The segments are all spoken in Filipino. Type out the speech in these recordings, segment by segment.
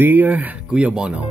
Dear Kuya Bono,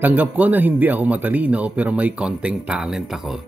Tanggap ko na hindi ako matalino pero may konting talent ako.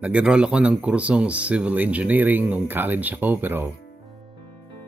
Nag-enroll ako ng kursong civil engineering nung college ako pero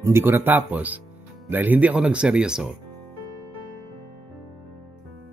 hindi ko natapos dahil hindi ako nagseryoso.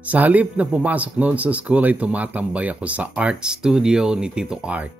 Sa halip na pumasok noon sa school ay tumatambay ako sa art studio ni Tito Art.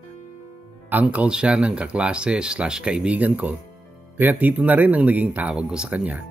Uncle siya ng kaklase slash kaibigan ko kaya Tito na rin ang naging tawag ko sa kanya.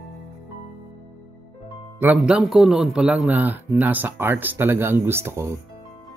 Ramdam ko noon pa lang na nasa arts talaga ang gusto ko,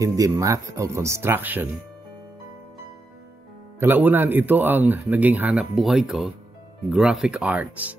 hindi math o construction. Kalaunan ito ang naging hanap buhay ko, graphic arts.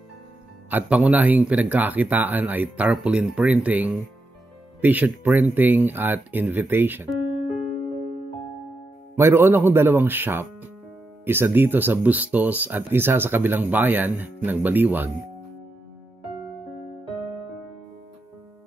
At pangunahing pinagkakakitaan ay tarpaulin printing, t-shirt printing at invitation. Mayroon akong dalawang shop, isa dito sa Bustos at isa sa kabilang bayan ng Baliwag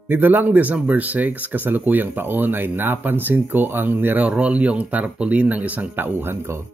Nito lang December 6, kasalukuyang taon ay napansin ko ang nirorolyong tarpaulin ng isang tauhan ko.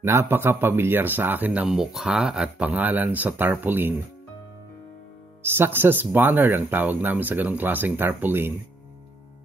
Napaka-pamilyar sa akin ng mukha at pangalan sa tarpaulin. Success banner ang tawag namin sa ganong klaseng tarpaulin.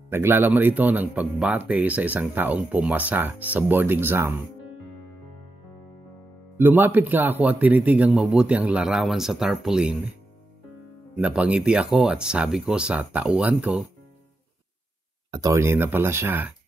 Naglalaman ito ng pagbate sa isang taong pumasa sa board exam. Lumapit nga ako at tinitigang mabuti ang larawan sa tarpaulin Napangiti ako at sabi ko sa tauhan ko, attorney na pala siya.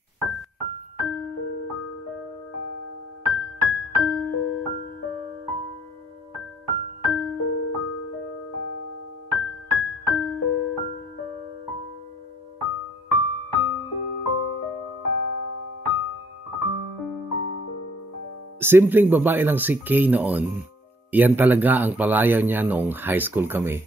Simpleng babae lang si Kay noon. Iyan talaga ang palayaw niya noong high school kami.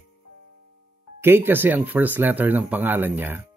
Kay kasi ang first letter ng pangalan niya.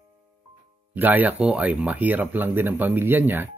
Gaya ko ay mahirap lang din ang pamilya niya.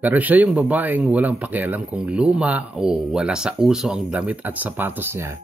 Pero siya yung babaeng walang pakialam kung luma o wala sa uso ang damit at sapatos niya.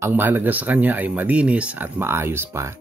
Ang mahalaga sa kanya ay malinis at maayos pa.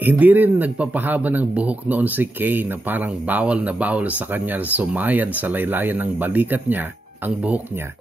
Hindi rin nagpapahaba ng buhok noon si Kay na parang bawal na bawal sa kanya sumayad sa laylayan ng balikat niya ang buhok niya.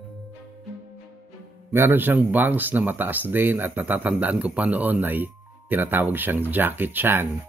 Meron siyang bangs na mataas din at natatandaan ko pa noon ay tinatawag siyang Jackie Chan.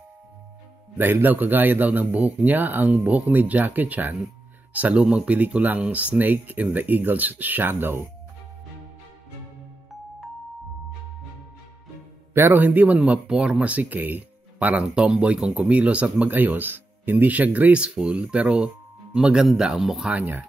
Dahil daw kagaya daw ng buhok niya ang buhok ni Jackie Chan sa lumang pelikulang Snake in the Eagle's Shadow. Pero hindi man maporma si Kay, parang tomboy kung kumilos at magayos, hindi siya graceful pero maganda ang mukha niya.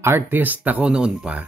Artist ako noon pa,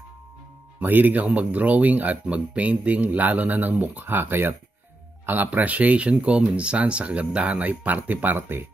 Mahilig ako mag-drawing at mag-painting lalo na ng mukha kaya ang appreciation ko minsan sa kagandahan ay parte-parte.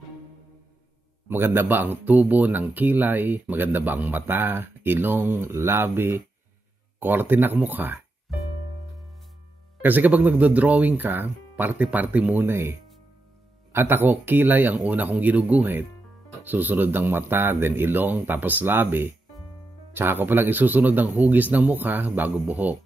Maganda ba ang tubo ng kilay? Maganda ba ang mata, ilong, labi, korte ng mukha? Kasi kapag nagdo-drawing ka, parte-parte muna eh. At ako, kilay ang una kong ginuguhit. Susunod ng mata, then ilong, tapos labi. Tsaka ko palang isusunod ang hugis ng mukha bago buhok.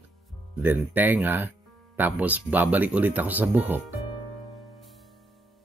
Then tenga, tapos babalik ulit ako sa buhok.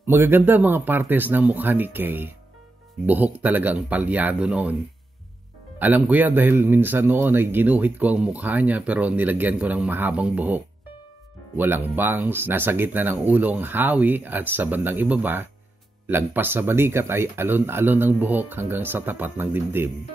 Magaganda mga partes ng mukha ni Kay. Buhok talaga ang palyado noon. Alam ko yan dahil minsan noon ay ginuhit ko ang mukha niya pero nilagyan ko ng mahabang buhok. Walang bangs, nasa gitna ng ulong hawi at sa bandang ibaba, lagpas sa balikat ay alon-alon ang buhok hanggang sa tapat ng dibdib.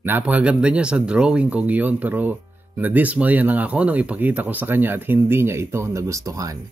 Napakaganda niya sa drawing kong iyon pero nadismayan lang ako nung ipakita ko sa kanya at hindi niya ito nagustuhan.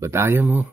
Ba't mo?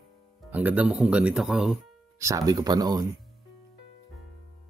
Ang ganda mo kung ganito ka oh. Sabi ko pa noon.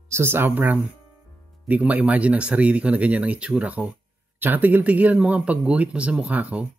Sus Abram, di ko ma-imagine ang sarili ko na ganyan ang itsura ko. Tsaka tigil-tigilan mo ang pagguhit mo sa mukha ko.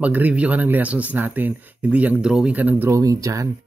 Mag-review ka ng lessons natin, hindi yung drawing ka ng drawing dyan.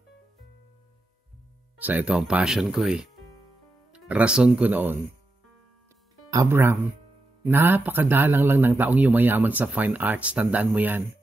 Sa ito ang passion ko eh. Rason ko noon. Abram, napakadalang lang ng taong yumayaman sa fine arts, tandaan mo yan.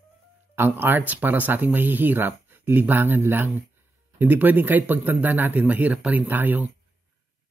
Ang arts para sa ating mahihirap, libangan lang. Hindi pwedeng kahit pagtanda natin, mahirap pa rin tayo.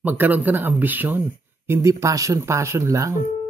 Magkaroon ka ng ambisyon, hindi passion-passion lang.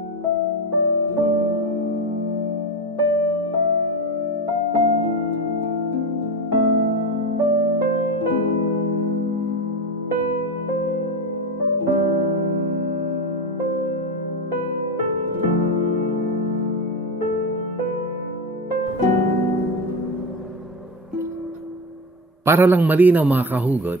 Para lang malinaw mga kahugot,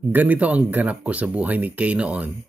ganito ang ganap ko sa buhay ni Kay noon.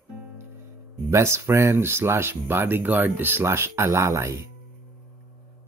Best friend slash bodyguard slash alalay.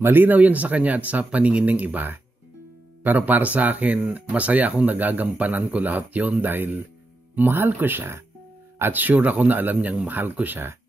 Malinaw yan sa kanya at sa paningin ng iba. Pero para sa akin, masaya akong nagagampanan ko lahat yon dahil mahal ko siya at sure ako na alam niyang mahal ko siya.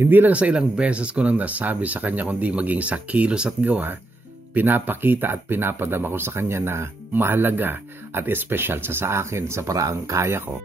Hindi lang sa ilang beses ko nang nasabi sa kanya kundi maging sa kilos at gawa, pinapakita at pinapadama ko sa kanya na mahalaga at espesyal sa sa akin sa paraang kaya ko.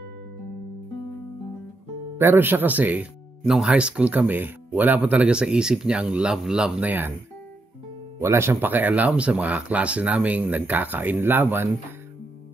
Pero siya kasi, nung high school kami, wala pa talaga sa isip niya ang love-love na yan. Wala siyang pakialam sa mga klase naming nagkakainlaban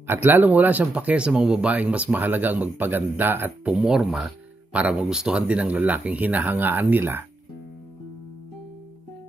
at lalong wala siyang pake sa mga babaeng mas mahalaga ang magpaganda at pumorma para magustuhan din ng lalaking hinahangaan nila.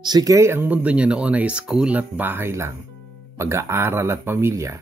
Si Kay ang mundo niya noon ay school at bahay lang, pag-aaral at pamilya.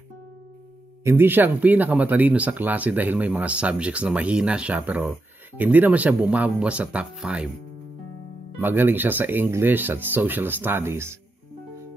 Hindi siya ang pinakamatalino sa klase dahil may mga subjects na mahina siya pero hindi naman siya bumababa sa top 5. Magaling siya sa English at Social Studies.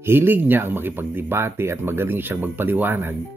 Hilig niya ang makipagdebate at magaling siyang magpaliwanag.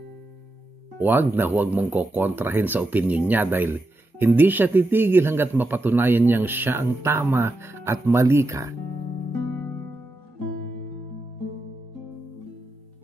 Huwag na huwag mong kokontrahin sa opinion niya dahil hindi siya titigil hanggat mapatunayan niyang siya ang tama at mali ka.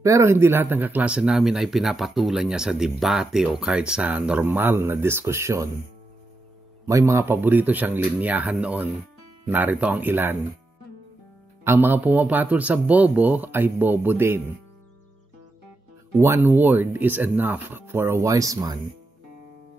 Pero hindi lahat ng kaklase namin ay pinapatulan niya sa debate o kahit sa normal na diskusyon. May mga paborito siyang linyahan noon. Narito ang ilan. Ang mga pumapatol sa bobo ay bobo din. One word is enough for a wise man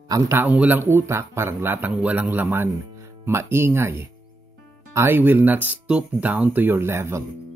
ang taong walang utak parang latang walang laman, maingay. I will not stoop down to your level.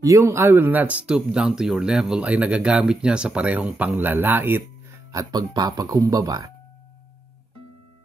Yung I will not stoop down to your level ay nagagamit niya sa parehong panglalait at pagpapakumbaba.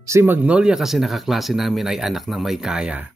Si Magnolia kasi nakaklase namin ay anak ng may kaya.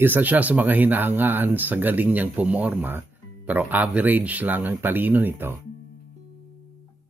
Isa siya sa mga hinahangaan sa galing niyang pumorma pero average lang ang talino nito.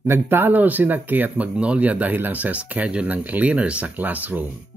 Nagtalo si Kay at Magnolia dahil lang sa schedule ng cleaners sa classroom.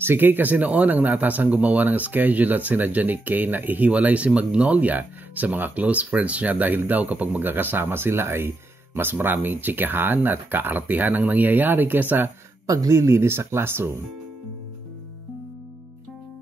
Si Kay kasi noon ang naatasang gumawa ng schedule at sinadya ni Kay na ihiwalay si Magnolia sa mga close friends niya dahil daw kapag magkakasama sila ay mas maraming tsikahan at kaartihan ang nangyayari kesa paglilinis sa classroom.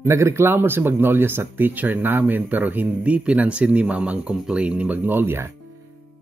Nagreklamo si Magnolia sa teacher namin pero hindi pinansin ni mamang complain ni Magnolia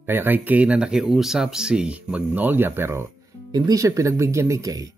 kaya kay Kay na nakiusap si Magnolia pero hindi siya pinagbigyan ni Kay.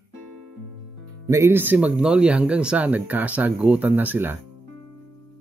Nainis si Magnolia hanggang sa nagkasagutan na sila.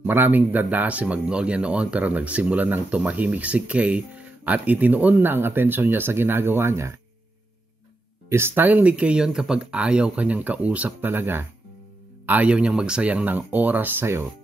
Maraming dada si Magnolia noon pero nagsimula ng tumahimik si Kay at itinuon na ang atensyon niya sa ginagawa niya. Style ni Kay yon kapag ayaw kanyang kausap talaga. Ayaw niyang magsayang ng oras sa'yo.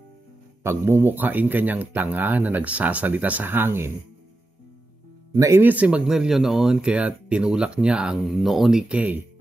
Pagmumukain kanyang tanga na nagsasalita sa hangin Nainit si Magnelio noon kaya tinulak niya ang noo ni Kay.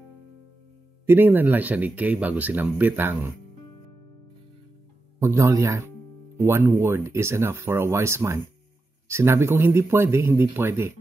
Tiningnan lang siya ni Kay bago sinambit ang Magnolia, one word is enough for a wise man. Sinabi kong hindi pwede, hindi pwede.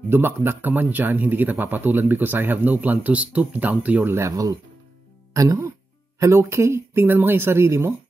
Dumakdak ka man dyan, hindi kita papatulan because I have no plan to stoop down to your level. Ano? Hello, Kay? Tingnan mo nga yung sarili mo.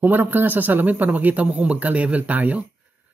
Humarap ka nga sa salamin para makita mo kung magka-level tayo.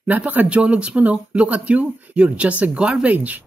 Napaka-jologs mo, no? Look at you. You're just a garbage.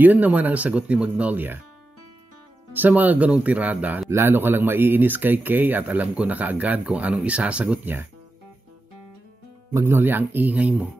Yun naman ang sagot ni Magnolia. Sa mga ganong tirada, lalo ka lang maiinis kay Kay at alam ko na kaagad kung anong isasagot niya. Magnolia, ang ingay mo.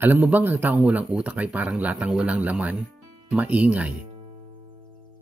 Alam mo bang ang taong walang utak ay parang latang walang laman? Maingay.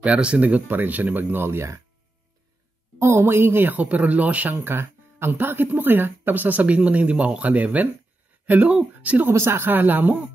Pero sinagot pa rin siya ni Magnolia. Oo, maingay ako pero losyang ka. Ang bakit mo kaya? Tapos sasabihin mo na hindi mo ako ka-level? Hello? Sino ka ba sa akala mo?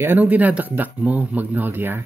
Eh anong dinadakdak mo, Magnolia?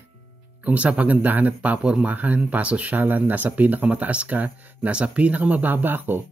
Kung sa pagandahan at papormahan, pasosyalan, nasa pinakamataas ka, nasa pinakamababa ako,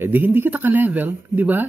eh di hindi kita ka-level, di ba?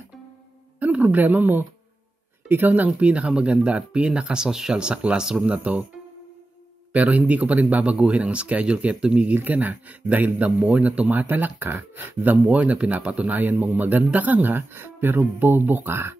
Anong problema mo? Ikaw na ang pinakamaganda at pinakasosyal sa classroom na to pero hindi ko pa rin babaguhin ang schedule kaya tumigil ka na dahil the more na tumatalak ka, the more na pinapatunayan mong maganda ka nga pero bobo ka.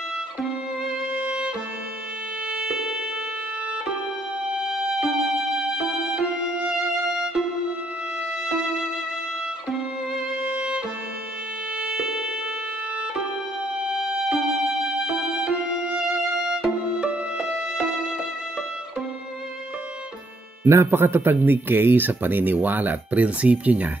Napakatatag ni Kay sa paniniwala at prinsipyo niya.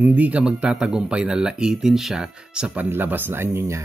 Hindi ka magtatagumpay na laitin siya sa panlabas na anyo niya.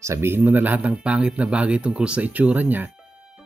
Sabihin mo na lahat ng pangit na bagay tungkol sa itsura niya,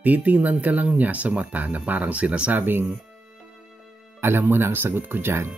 titingnan ka lang niya sa mata na parang sinasabing, alam mo na ang sagot ko dyan.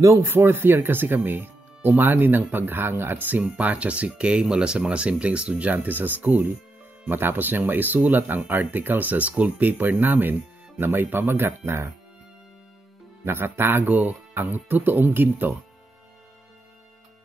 Noong fourth year kasi kami, umani ng paghanga at simpatya si Kay mula sa mga simpleng estudyante sa school matapos niyang maisulat ang article sa school paper namin na may pamagat na Nakatago ang totoong ginto.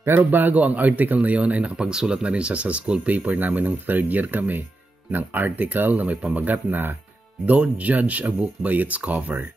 Pero bago ang article na yon ay nakapagsulat na rin siya sa school paper namin ng third year kami ng article na may pamagat na Don't judge a book by its cover.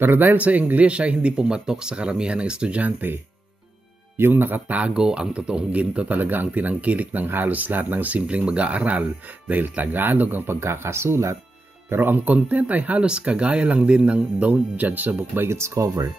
Pero dahil sa English ay hindi pumatok sa karamihan ng estudyante, yung nakatago ang totoong ginto talaga ang tinangkilik ng halos lahat ng simpleng mag-aaral dahil Tagalog ang pagkakasulat. Pero ang content ay halos kagaya lang din ng Don't Judge a Book by its Cover.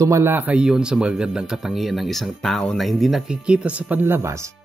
Tumalakay yon sa magagandang katangian ng isang tao na hindi nakikita sa panlabas.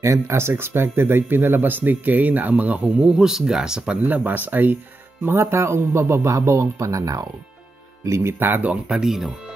And as expected ay pinalabas ni Kay na ang mga humuhusga sa panlabas ay mga taong mabababaw ang pananaw, limitado ang talino,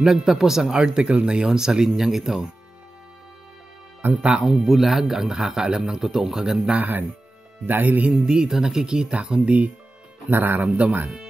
Nagtapos ang article na yon sa linyang ito. Ang taong bulag ang nakakaalam ng totoong kagandahan dahil hindi ito nakikita kundi nararamdaman.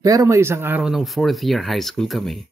Pero may isang araw ng fourth year high school kami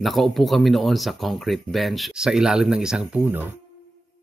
Nakaupo kami noon sa concrete bench sa ilalim ng isang puno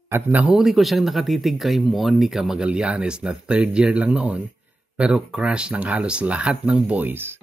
at nahuli ko siyang nakatitig kay Monica Magallanes na third year lang noon pero crush ng halos lahat ng boys.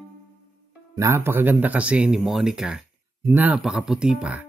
Napakaganda kasi ni Monica. Napakaputi pa.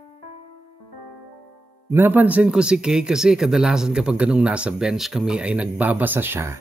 Napansin ko si Kay kasi kadalasan kapag ganong nasa bench kami ay nagbabasa siya.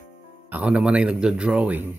Ako naman ay nagdo-drawing.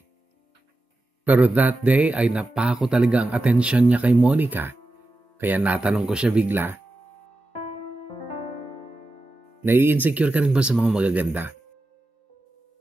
Pero that day ay napako talaga ang atensyon niya kay Monica. Kaya natanong ko siya bigla, Nai-insecure ka rin ba sa mga magaganda?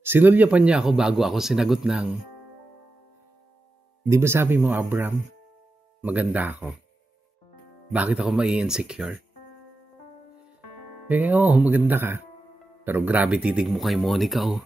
Sinulyapan niya ako bago ako sinagot ng, Di ba sabi mo, Abram, maganda ako? Bakit ako mai-insecure? Eh, oo, maganda ka. Pero grabe titig mo kay Monica, oh.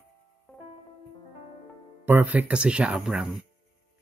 Perfect kasi siya, Abram.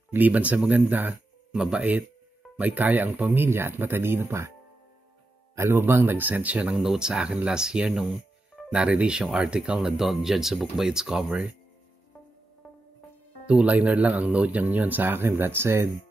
Liban sa maganda, mabait, may kaya ang pamilya at matalino pa. Alam mo bang nag-send siya ng note sa akin last year nung nare-release yung article na Don't Judge a Book by its Cover? Two-liner lang ang note niyang yun sa akin that said,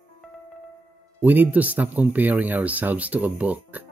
We need to stop comparing ourselves to a book.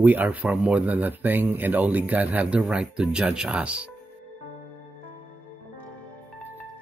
We are far more than a thing and only God have the right to judge us.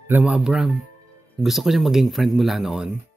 Alam mo, Abram, gusto ko siyang maging friend mula noon.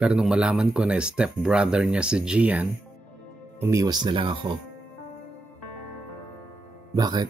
Pero nung malaman ko na step brother niya si Gian, umiwas na lang ako. Bakit?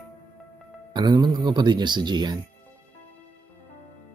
Ano naman kung kapatid niya si Gian?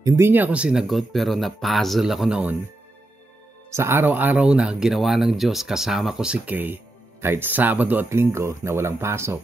Hindi niya ako sinagot pero na-puzzle ako noon. Sa araw-araw na ginawa ng Diyos kasama ko si Kay, kahit Sabado at Linggo na walang pasok.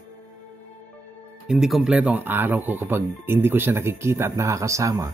Hindi kompleto ang araw ko kapag hindi ko siya nakikita at nakakasama.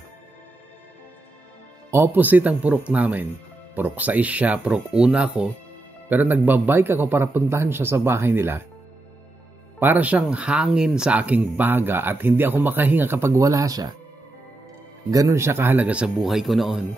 Opposite ang purok namin Purok sa isya, purok una ko, pero nagbabike ako para puntahan siya sa bahay nila. Para siyang hangin sa aking baga at hindi ako makahinga kapag wala siya. Ganon siya kahalaga sa buhay ko noon.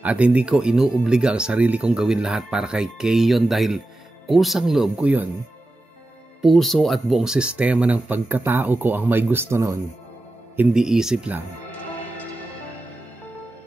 At hindi ko inuobliga ang sarili kong gawin lahat para kay Kay yon dahil kusang loob ko yon. Puso at buong sistema ng pagkatao ko ang may gusto noon. Hindi isip lang.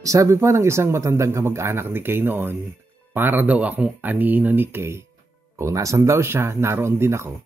Sabi pa ng isang matandang kamag-anak ni Kay noon, para daw akong anino ni Kay. Kung nasan daw siya, naroon din ako.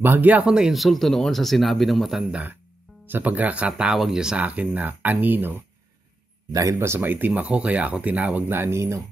Bahagya ako na insulto noon sa sinabi ng matanda sa pagkakatawag niya sa akin na anino dahil ba sa maitim ako kaya ako tinawag na anino.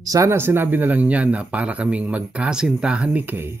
Sana sinabi na lang niya na para kaming magkasintahan ni Kay.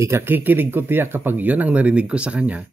Ikakikilig ko tiyak kapag yon ang narinig ko sa kanya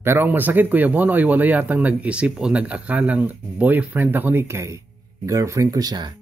pero ang masakit Kuya Bono ay wala yatang nag-isip o nag-akalang boyfriend ako ni Kay. Girlfriend ko siya.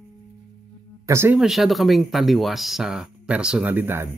Kasi masyado kaming taliwas sa personalidad.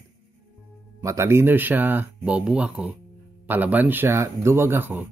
Matalino siya, bobo ako, palaban siya, duwag ako.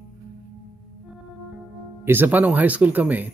Isa pa nung high school kami,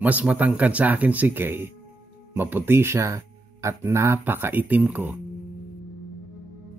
mas matangkad sa akin si Kay, maputi siya at napakaitim ko.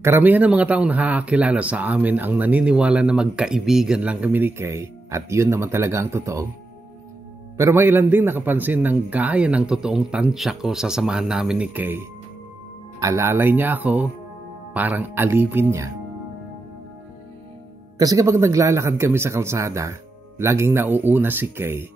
Karamihan ng mga taong nakakakilala sa amin ang naniniwala na magkaibigan lang kami ni Kay at yun naman talaga ang totoo. Pero may ilan din nakapansin ng gaya ng totoong tansya ko sa samahan namin ni Kay. Alalay niya ako, parang alipin niya. Kasi kapag naglalakad kami sa kalsada, Laging nauuna si Kay.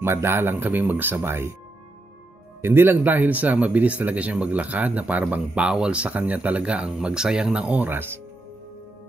Madalang kaming magsabay. Hindi lang dahil sa mabilis talaga siyang maglakad na parang bawal sa kanya talaga ang magsayang ng oras.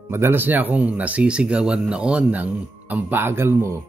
Madalas niya akong nasisigawan noon ng ang bagal mo.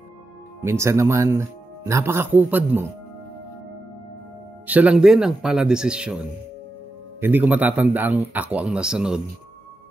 Minsan naman, napakakupad mo. Siya lang din ang pala desisyon. Hindi ko matatanda ang ako ang nasunod.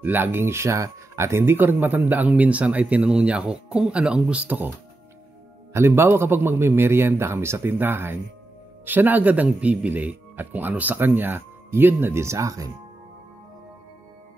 Laging siya at hindi ko rin matanda ang minsan ay tinanong niya ako kung ano ang gusto ko. Halimbawa kapag magme-merienda kami sa tindahan, siya na agad ang bibili at kung ano sa kanya, yun na din sa akin.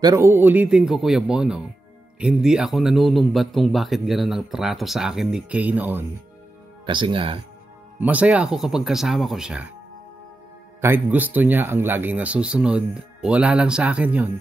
Pero uulitin ko Kuya Bono, hindi ako nanunumbat kung bakit gano'n ang trato sa akin ni Kay noon. Kasi nga, masaya ako kapag kasama ko siya. Kahit gusto niya ang laging nasusunod, wala lang sa akin yon.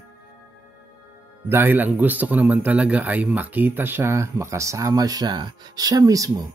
Dahil ang gusto ko naman talaga ay makita siya, makasama siya, siya mismo.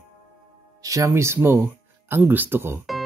Siya mismo ang gusto ko.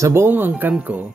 Sa buong angkan ko,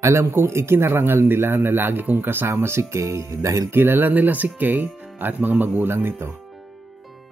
alam kong ikinarangal nila na lagi kong kasama si Kay dahil kilala nila si Kay at mga magulang nito.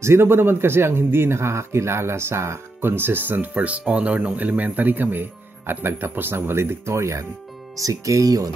Sino ba naman kasi ang hindi nakakakilala sa consistent first honor nung elementary kami at nagtapos ng valedictorian? Si Kay yun.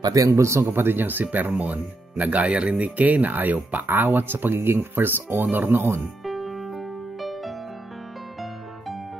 Pati ang bunsong kapatid niyang si Permon, nagaya rin ni Kay na ayaw paawat sa pagiging first honor noon.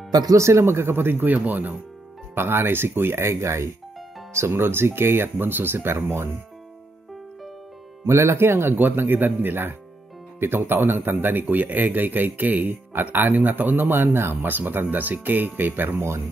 Tatlo sila magkakapatid Kuya Bono. Panganay si Kuya Egay, Sumunod si Kay at bunso si Permon. Malalaki ang agwat ng edad nila. Pitong taon ang tanda ni Kuya Egay kay Kay at anim na taon naman na mas matanda si Kay kay Permon.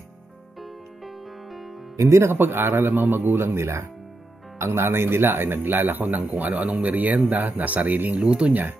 Hindi nakapag-aral ang mga magulang nila. Ang nanay nila ay naglalako ng kung ano-anong merienda na sariling luto niya.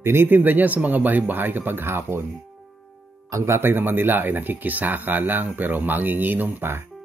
Tinitinda niya sa mga bahay-bahay kapag hapon. Ang tatay naman nila ay nakikisaka lang pero manginginom pa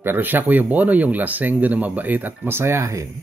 pero siya Kuya Bono yung lasenggo na mabait at masayahin.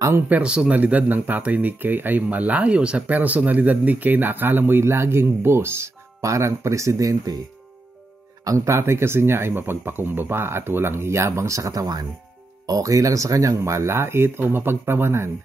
Ang personalidad ng tatay ni Kay ay malayo sa personalidad ni Kay na akala mo'y laging boss, parang presidente. Ang tatay kasi niya ay mapagpakumbaba at walang yabang sa katawan. Okay lang sa kanyang malait o mapagtawanan.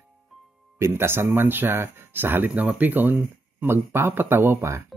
Pintasan man siya, sa halip na mapikon, magpapatawa pa.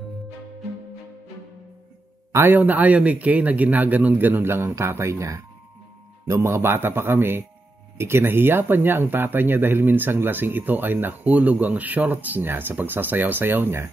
Ayaw na ayaw ni Kay na ginaganon-ganon lang ang tatay niya. Noong mga bata pa kami, ikinahiyapan niya ang tatay niya dahil minsang lasing ito ay nahulog ang shorts niya sa pagsasayaw-sayaw niya.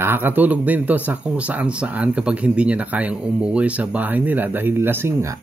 Nakakatulog din ito sa kung saan-saan kapag hindi niya na kayang umuwi sa bahay nila dahil lasing nga.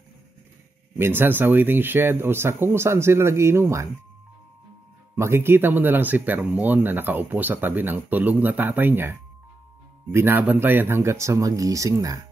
Minsan sa waiting shed o sa kung saan sila nagiinuman, makikita mo na lang si Permon na nakaupo sa tabi ng tulog na tatay niya. Binabantayan hanggat sa magising na.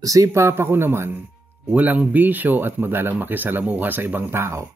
Si Papa ko naman, walang bisyo at madalang makisalamuha sa ibang tao.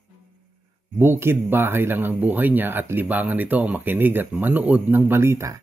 Bukid bahay lang ang buhay niya at libangan nito ang makinig at manood ng balita.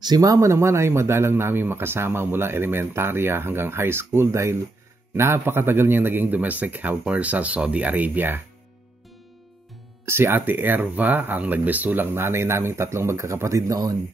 Si Mama naman ay madalang namin makasama mula elementarya hanggang high school dahil napakatagal niyang naging domestic helper sa Saudi Arabia. Si Ate Erva ang nagbestulang nanay naming tatlong magkakapatid noon.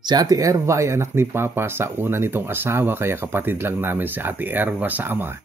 Si Ate Erva ay anak ni Papa sa una nitong asawa kaya kapatid lang namin si Ate Erva sa ama.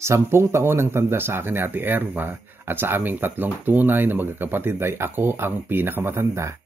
Sampung taon ang tanda sa akin ni Ate Erva at sa aming tatlong tunay na magkakapatid ay ako ang pinakamatanda.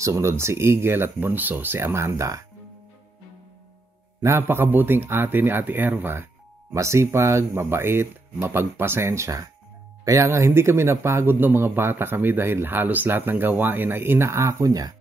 Sumunod si Igel at bunso si Amanda. Napakabuting ate ni Ate Erva, masipag, mabait, mapagpasensya. Kaya nga hindi kami napagod ng mga bata kami dahil halos lahat ng gawain ay inaako niya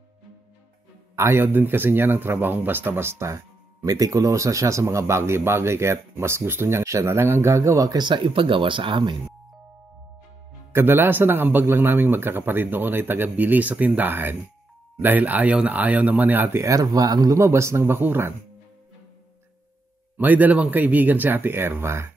Ayaw din kasi niya ng trabahong basta-basta. Metikulosa siya sa mga bagay-bagay kaya mas gusto niyang siya na lang ang gagawa kaysa ipagawa sa amin. Kadalasan ang ambag lang naming magkakapatid noon ay taga-bili sa tindahan dahil ayaw na ayaw naman ni Ate Erva ang lumabas ng bakuran. May dalawang kaibigan si Ate Erva.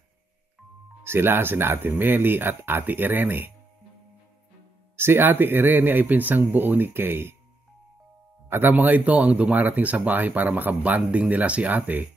Sila sina Ate Meli at Ate Irene. Si Ate Irene ay pinsang buo ni Kay at ang mga ito ang dumarating sa bahay para makabanding nila si ate.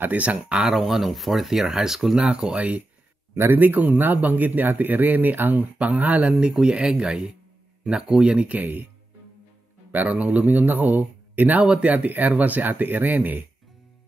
At isang araw nga nung fourth year high school na ako ay narinig kong nabanggit ni ate Irene ang pangalan ni Kuya Egay na kuya ni Kay. Pero nung lumingon ako, inawat ni ate Ervan si ate Irene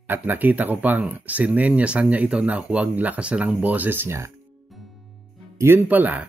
at nakita ko pang sinenyasan niya ito na huwag lakasan ang boses niya. Yun pala,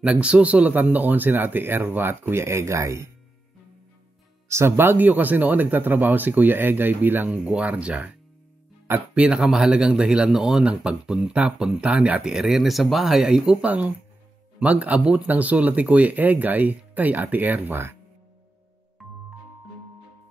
nagsusulatan noon si ate Erva at Kuya Egay sa Baguio kasi noon nagtatrabaho si Kuya Egay bilang guardia. At pinakamahalagang dahilan noon ng pagpunta-punta ni Ate Irene sa bahay ay upang mag-abot ng sulat ni Kuya Egay kay Ate Erva.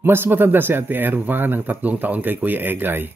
Mas matanda si Ate Erva ng tatlong taon kay Kuya Egay.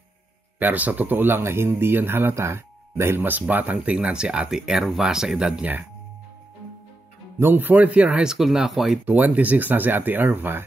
Pero sa totoo lang hindi yon halata dahil mas batang tingnan si Ate Erva sa edad niya. Noong fourth year high school na ako ay 26 na si Ate Erva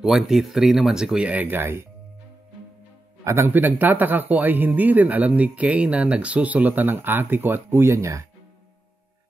23 naman si Kuya Egay. At ang pinagtataka ko ay hindi rin alam ni Kay na nagsusulatan ng ate ko at kuya niya.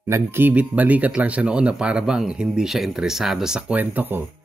Nagkibit balikat lang siya noon na para bang hindi siya interesado sa kwento ko.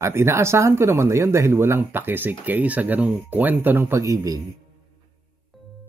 At inaasahan ko naman na yun dahil walang pake si sa ganong kwento ng pag-ibig.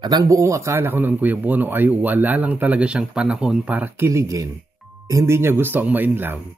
At ang buong akala ko noon Kuya Bono ay wala lang talaga siyang panahon para kiligin. Hindi niya gusto ang ma-inlove.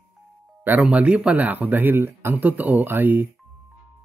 Pero mali pala ako dahil ang totoo ay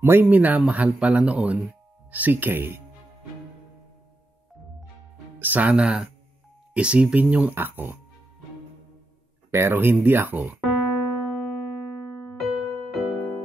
may minamahal pala noon si Kay. Sana isipin niyong ako. Pero hindi ako.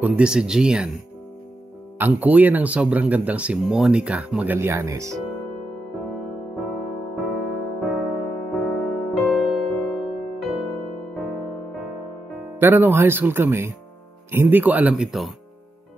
Kundi si Gian, ang kuya ng sobrang gandang si Monica Magallanes. Pero nung high school kami, hindi ko alam ito.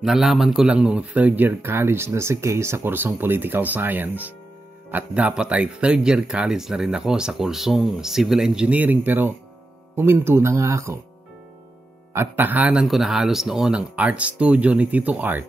Nalaman ko lang nung third year college na si Kay sa kursong Political Science. At dapat ay third year college na rin ako sa kursong Civil Engineering pero huminto na nga ako. At tahanan ko na halos noon ang art studio ni Tito Art.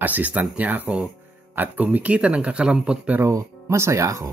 Assistant niya ako at kumikita ng kakarampot pero masaya ako.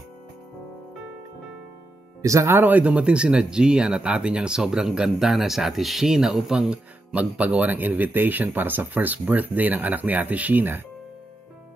Isang araw ay dumating si Gian at ate niyang sobrang ganda na sa ate Sheena upang magpagawa ng invitation para sa first birthday ng anak ni ate Sheena.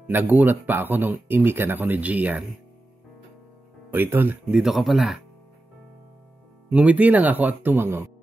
Nagulat pa ako nung imikan ako ni Gian. O ito, dito ka pala. Ngumiti lang ako at tumango.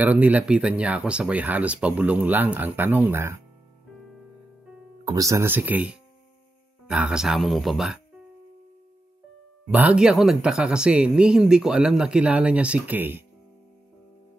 Pero nilapitan niya ako sabay halos pabulong lang ang tanong na, Kumusta na si Kay? Nakakasama mo pa ba? Bahagi ako nagtaka kasi ni hindi ko alam na kilala niya si Kay.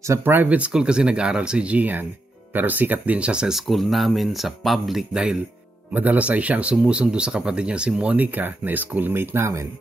Sa private school kasi nag-aral si Gian, pero sikat din siya sa school namin sa public dahil madalas ay siyang sumusundo sa kapatid niyang si Monica na schoolmate namin.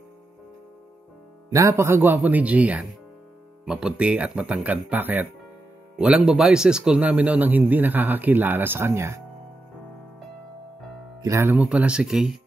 Napakagwapo ni Gian. Maputi at matangkad pa kaya't walang babae sa school namin noon nang hindi nakakakilala sa kanya. Kilala mo pala si Kay?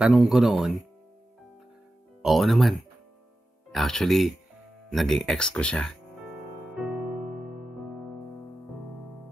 Tanong ko noon Oo naman. Actually, naging ex ko siya.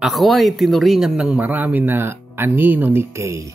Ako ay tinuringan ng marami na anino ni Kay.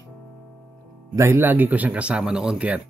Dahil lagi ko siyang kasama noon kaya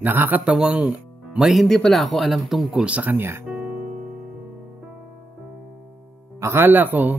nakakatawang may hindi pala ako alam tungkol sa kanya. Akala ko,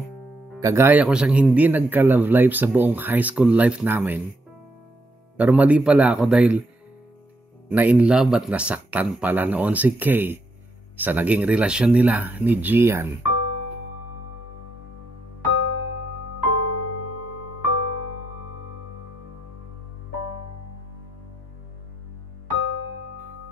kagaya ko siyang hindi nagka-love life sa buong high school life namin. Pero mali pala ako dahil na in love at nasaktan pala noon si Kay sa naging relasyon nila ni Gian.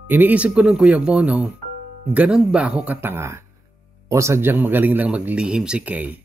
Iniisip ko nun Kuya Bono, ganun ba ako katanga? o sadyang magaling lang maglihim si Kay.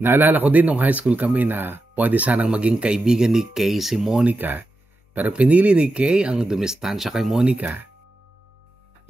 Naalala ko din nung high school kami na pwede sanang maging kaibigan ni Kay si Monica pero pinili ni Kay ang dumistansya kay Monica.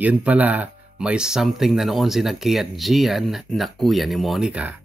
Yun pala, may something na noon si Kay at Gian na kuya ni Monica.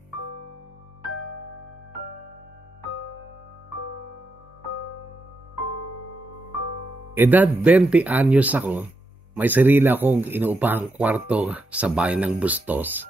Edad 20 anyos ako may sarili akong inuupahang kwarto sa bayan ng Bustos,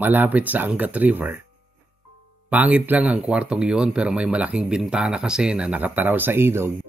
malapit sa Angat River. Pangit lang ang kwartong yun pero may malaking bintana kasi na nakataraw sa idog.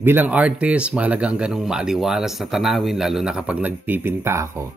Bilang artist, mahalaga ang ganong maaliwalas na tanawin lalo na kapag nagpipinta ako.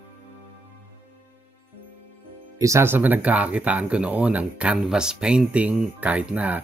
Isa sa pinagkakakitaan ko noon ang canvas painting kahit na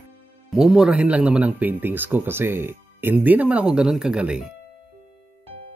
mumurahin lang naman ang paintings ko kasi hindi naman ako ganun kagaling.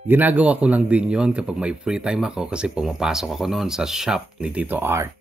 Ginagawa ko lang din yon kapag may free time ako kasi pumapasok ako noon sa shop ni Tito Art.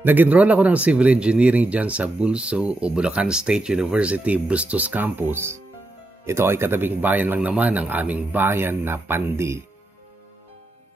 Nag-enroll ako ng civil engineering dyan sa Bulso o Bulacan State University Bustos Campus. Ito ay katabing bayan lang naman ng aming bayan na Pandi.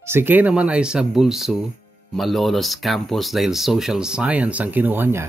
Si Kay naman ay sa Bulso, Malolos Campus dahil social science ang kinuha niya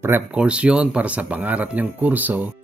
Prep course yon para sa pangarap niyang kurso,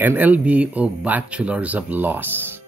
LLB o Bachelors of Laws.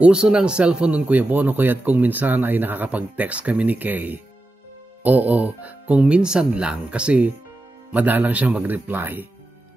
Uso ng cellphone nun Kuya Bono kaya't kung minsan ay nakakapag-text kami ni Kay. Oo, kung minsan lang kasi madalang siyang mag-reply.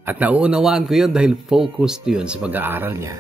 At nauunawaan ko yun dahil focused yun sa pag-aaral niya.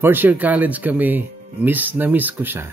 First year college kami, miss na miss ko siya.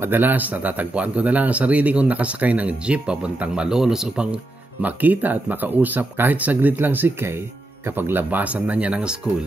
Madalas natatagpuan ko na lang ang sarili kong nakasakay ng jeep papuntang Malolos upang makita at makausap kahit saglit lang si Kay kapag labasan na niya ng school.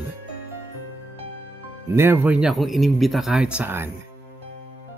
Never niya akong inimbita kahit saan.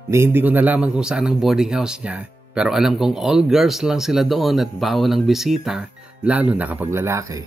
Ni hindi ko nalaman kung saan ang boarding house niya pero alam kong all girls lang sila doon at bawal ang bisita lalo na kapag lalaki.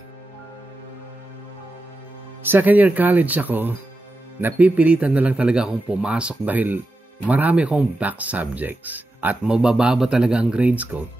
Second year college ako, napipilitan na lang talaga akong pumasok dahil marami akong back subjects at mabababa talaga ang grades ko.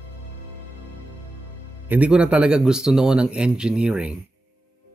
Hindi ko na talaga gusto noon ang engineering.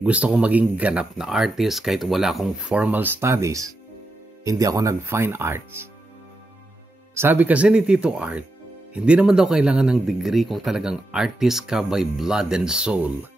Gusto kong maging ganap na artist kahit wala akong formal studies. Hindi ako nag-fine arts. Sabi kasi ni Tito Art, hindi naman daw kailangan ng degree kung talagang artist ka by blood and soul.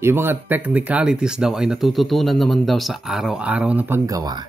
Yung mga technicalities daw ay natututunan naman daw sa araw-araw na paggawa.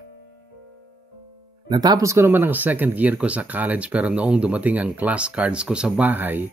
Natapos ko naman ang second year ko sa college pero noong dumating ang class cards ko sa bahay,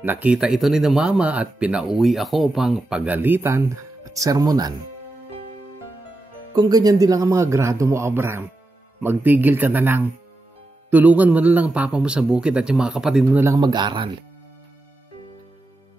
nakita ito ni na mama at pinauwi ako upang pagalitan at sermonan. Kung ganyan din lang ang mga grado mo, Abraham, magtigil ka na lang. Tulungan mo na lang papa mo sa bukid at yung mga kapatid mo na lang mag-aral.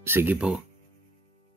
Sige po.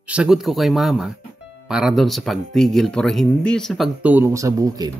Sagot ko kay mama para doon sa pagtigil pero hindi sa pagtulong sa bukid.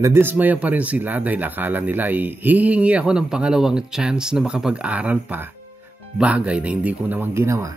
Nadismaya pa rin sila dahil akala nila ay hihingi ako ng pangalawang chance na makapag-aral pa. Bagay na hindi ko naman ginawa.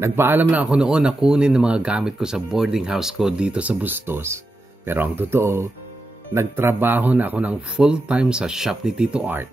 Nagpaalam lang ako noon na kunin ng mga gamit ko sa boarding house ko dito sa Bustos. Pero ang totoo, nagtrabaho na ako ng full-time sa shop ni Tito Art.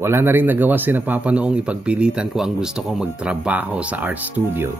Wala na rin nagawa si na Papa noong ipagpilitan ko ang gusto kong magtrabaho sa art studio.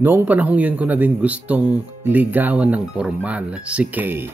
Noong panahong yun ko na din gustong ligawan ng formal si Kay.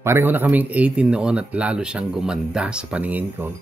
Pareho na kaming 18 noon at lalo siyang gumanda sa paningin ko.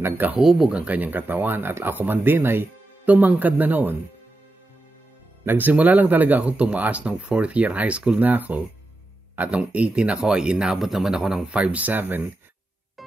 Nagkahubog ang kanyang katawan at ako man din ay tumangkad na noon. Nagsimula lang talaga ako tumaas ng 4th year high school na ako at nung 18 ako ay inabot naman ako ng 5'7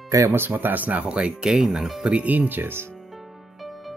kaya mas mataas na ako kay Kay ng 3 inches.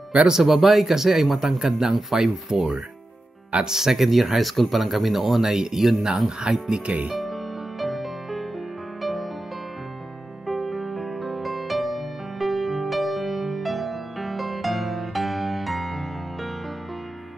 Pero sa babae kasi ay matangkad na ang 5'4 at second year high school pa lang kami noon ay yun na ang height ni Kay.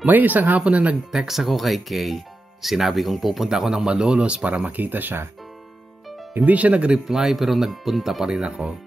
May isang hapon na nag-text ako kay Kay. Sinabi kong pupunta ako ng Malolos para makita siya. Hindi siya nag-reply pero nagpunta pa rin ako.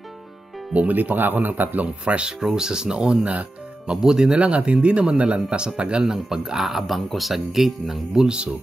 Bumili pa nga ako ng tatlong fresh roses noon na Mabuti na lang at hindi naman nalanta sa tagal ng pag-aabang ko sa gate ng bulso.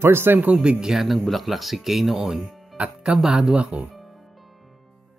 First time kong bigyan ng bulaklak si Kay noon at kabado ako.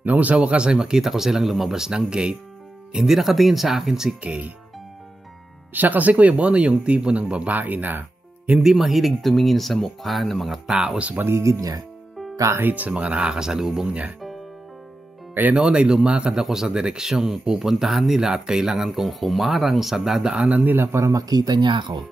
Noong sa wakas ay makita ko silang lumabas ng gate, hindi nakatingin sa akin si Kay. Siya kasi Kuya Bono yung tipo ng babae na hindi mahilig tumingin sa mukha ng mga tao sa paligid niya kahit sa mga nakakasalubong niya. Kaya noon ay lumakad ako sa direksyong pupuntahan nila at kailangan kong humarang sa dadaanan nila para makita niya ako.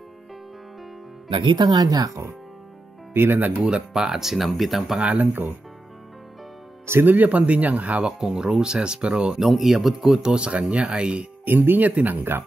Nakita nga niya ako. Tila nagulat pa at sinambit ang pangalan ko. Sinulyapan din niya ang hawak kong roses pero noong iabot ko to sa kanya ay hindi niya tinanggap.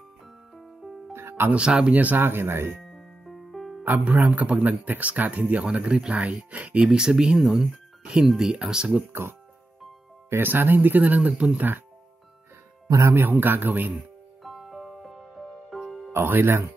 Ang sabi niya sa akin ay, Abraham kapag nag-text ka at hindi ako nag-reply, ibig sabihin nun, hindi ang sagot ko. Kaya sana hindi ka na lang nagpunta. Marami akong gagawin. Okay lang.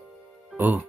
Oh.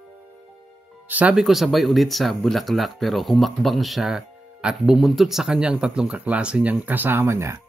Sabi ko sabay ulit sa bulaklak pero humakbang siya at bumuntot sa kanya ang tatlong kaklase niyang kasama niya.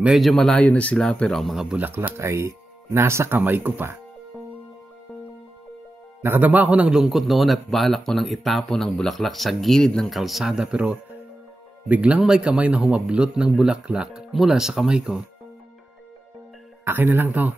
Medyo malayo na sila pero ang mga bulaklak ay nasa kamay ko pa. Nakadama ako ng lungkot noon at balak ko ng itapon ng bulaklak sa gilid ng kalsada pero Biglang may kamay na humablot ng bulaklak mula sa kamay ko. Akin na lang to.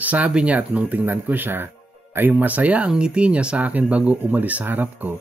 Sabi niya at nung tingnan ko siya, ay masaya ang ngiti niya sa akin bago umalis sa harap ko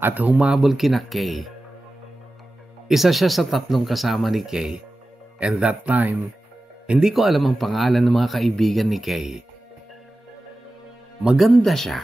at humabol kina Kay. Isa siya sa tatlong kasama ni Kay and that time, hindi ko alam ang pangalan ng mga kaibigan ni Kay. Maganda siya.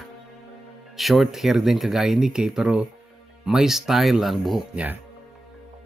Short hair din kagaya ni Kay pero may style ang buhok niya.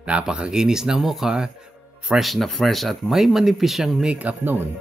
Napakakinis ng mukha, fresh na fresh at may manipis siyang makeup noon.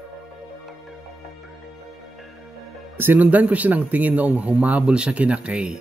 Sinundan ko siya ng tingin noong humabol siya kina Kay.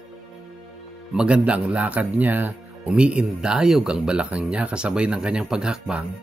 Maganda ang lakad niya, umiindayog ang balakang niya kasabay ng kanyang paghakbang.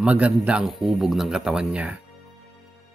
Maganda ang hubog ng katawan niya.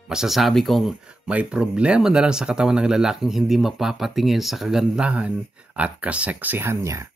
Masasabi kong may problema na lang sa katawan ng lalaking hindi mapapatingin sa kagandahan at kaseksihan niya.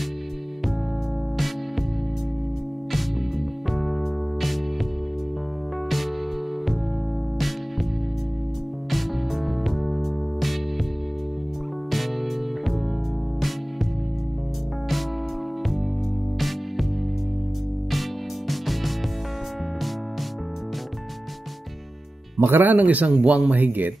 Makaraan ng isang buwang mahigit,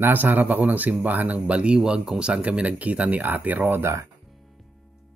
nasa harap ako ng simbahan ng Baliwag kung saan kami nagkita ni Ate Roda.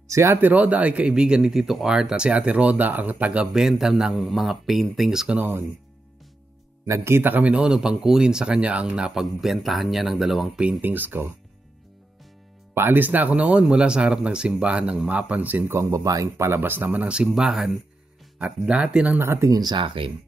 Si Ate Roda ay kaibigan ni Tito Art at si Ate Roda ang taga-benta ng mga paintings ko noon. Nagkita kami noon upang kunin sa kanya ang napagbentahan niya ng dalawang paintings ko. Paalis na ako noon mula sa harap ng simbahan nang mapansin ko ang babaeng palabas naman ng simbahan at dati nang nakatingin sa akin.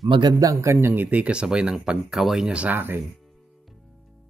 Maganda ang kanyang ngiti kasabay ng pagkaway niya sa akin.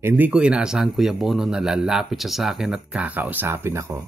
Hindi ko inaasahan Kuya Bono na lalapit siya sa akin at kakausapin ako.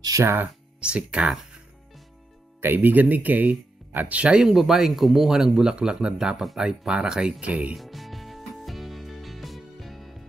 Siya si Kath. Kaibigan ni Kay at siya yung babaeng kumuha ng bulaklak na dapat ay para kay Kay.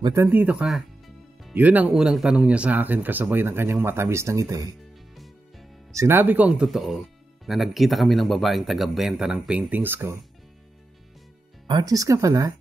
Ba't nandito ka? Yun ang unang tanong niya sa akin kasabay ng kanyang matamis ng ngiti. Sinabi ko ang totoo na nagkita kami ng babaeng taga-benta ng paintings ko. Artist ka pala?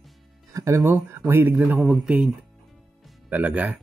Alam mo, mahilig na ako mag-paint. Talaga?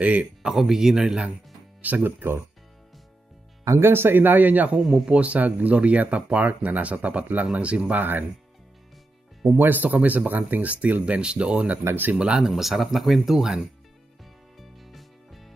Eh, ako beginner lang. Sagot ko. Hanggang sa inaya niya akong umupo sa Glorieta Park na nasa tapat lang ng simbahan. Pumwesto kami sa bakanting steel bench doon at nagsimula ng masarap na kwentuhan.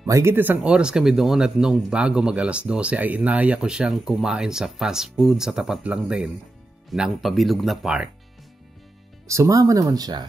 Mahigit isang oras kami doon at nung bago mag alas 12 ay inaya ko siyang kumain sa fast food sa tapat lang din ng pabilog na park. Sumama naman siya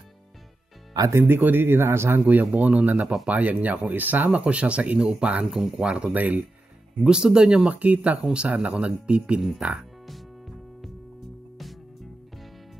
at hindi ko din inaasahan Kuya Bono na napapayag niya kung isama ko siya sa inuupahan kong kwarto dahil gusto daw niya makita kung saan ako nagpipinta.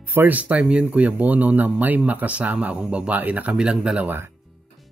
First time yun Kuya Bono na may makasama akong babae na kami lang dalawa.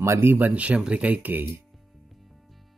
Maliban siyempre kay Kay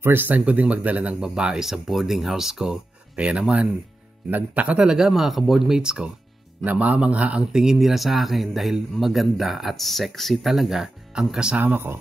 First time ko ding magdala ng babae sa boarding house ko. Kaya naman, nagtaka talaga mga ka-boardmates ko. Namamangha ang tingin nila sa akin dahil maganda at sexy talaga ang kasama ko.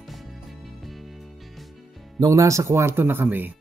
Nung nasa kwarto na kami,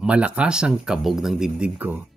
malakas ang kabog ng dibdib ko.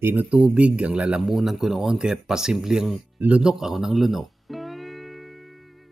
Tinutubig ang lalamunan ko noon kaya't pasimpleng lunok ako ng lunok.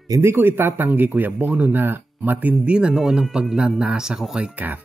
Hindi ko itatanggi Kuya Bono na matindi na noon ang pagnanasa ko kay Kath.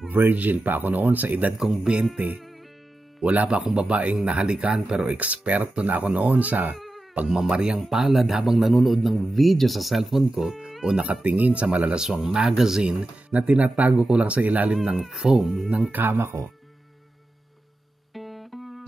Virgin pa ako noon sa edad kong 20. Wala pa akong babaeng nahalikan pero eksperto na ako noon sa pagmamariang palad habang nanonood ng video sa cellphone ko o nakatingin sa malalaswang magazine na tinatago ko lang sa ilalim ng foam ng kama ko.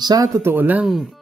Sa totoo lang,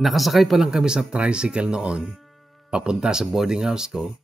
nakasakay pa lang kami sa tricycle noon, papunta sa boarding house ko,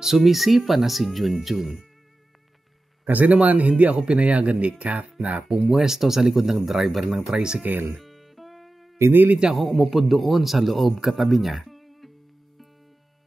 sumisipa na si Junjun. Kasi naman hindi ako pinayagan ni Kath na pumwesto sa likod ng driver ng tricycle Pinilit niya akong umupo doon sa loob katabi niya.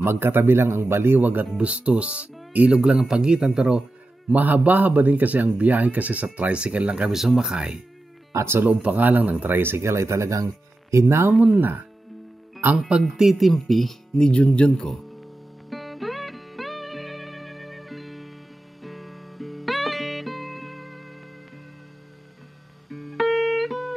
Magkatabi lang ang baliwag at bustos. Ilog lang ang pagitan pero mahaba-haba din kasi ang biyahe kasi sa tricycle lang kami sumakay. At sa loob pa nga lang ng tricycle ay talagang hinamon na ang pagtitimpi ni Junjun ko.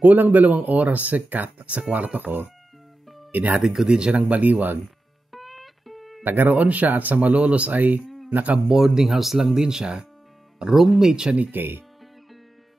Kulang dalawang oras si Kat sa kwarto ko. Inihatid ko din siya ng baliwag. Tagaroon siya at sa malolos ay naka-boarding house lang din siya. Roommate siya ni Kay.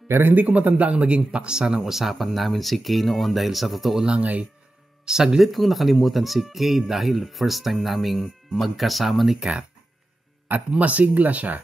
Pero hindi ko matanda ang naging paksa ng usapan namin si Kay noon dahil sa totoo lang ay saglit kong nakalimutan si Kay dahil first time naming magkasama ni Kat. At masigla siya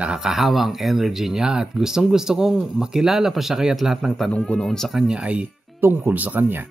Nakakahawa ang energy niya at gustong gusto kong makilala pa siya kaya't lahat ng tanong ko noon sa kanya ay tungkol sa kanya.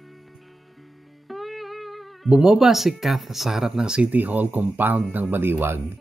Bumaba si Kath sa harap ng City Hall compound ng Baliwag.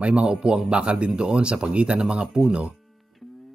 May mga upuang bakal din doon sa pagitan ng mga puno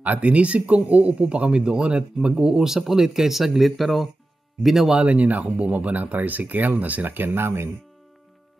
at inisip kong uupo pa kami doon at mag-uusap ulit kahit saglit pero binawalan niya na akong bumaba ng tricycle na sinakyan namin.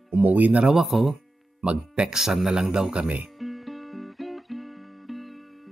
Umuwi na raw ako, mag-textan na lang daw kami.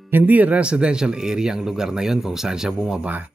Hindi residential area ang lugar na yon kung saan siya bumaba.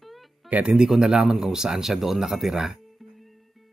Kaya't hindi ko nalaman kung saan siya doon nakatira.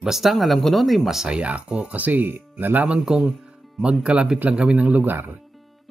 Basta ang alam ko noon ay masaya ako kasi nalaman kong magkalapit lang kami ng lugar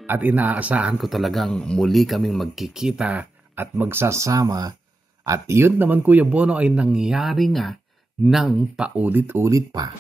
at inaasahan ko talagang muli kaming magkikita at magsasama at iyon naman Kuya Bono ay nangyari nga ng paulit-ulit pa.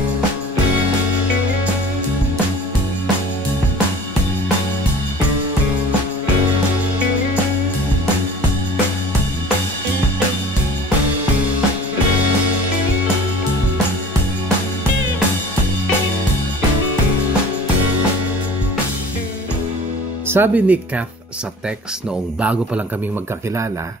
Sabi ni Kath sa text noong bago pa lang kaming magkakilala,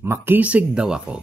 makisig daw ako.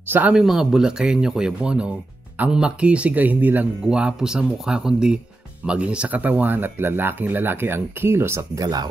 Sa aming mga Bulakenyo, Kuya Bono, ang makisig ay hindi lang gwapo sa mukha kundi maging sa katawan at lalaking lalaki ang kilos at galaw.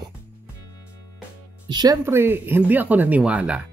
Siyempre, hindi ako naniwala.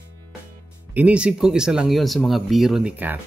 Inisip kong isa lang yon sa mga biro ni Kat.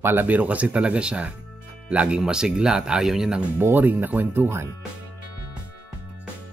Palabiro kasi talaga siya. Laging masigla at ayaw niya ng boring na kwentuhan.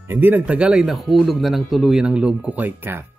Hindi nagtagal ay nahulog na ng tuluyan ang loob ko kay Kath.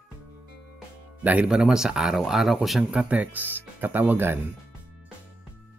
Dahil ba naman sa araw-araw ko siyang kateks, katawagan,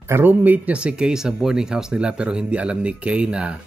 ka-roommate niya si Kay sa boarding house nila pero hindi alam ni Kay na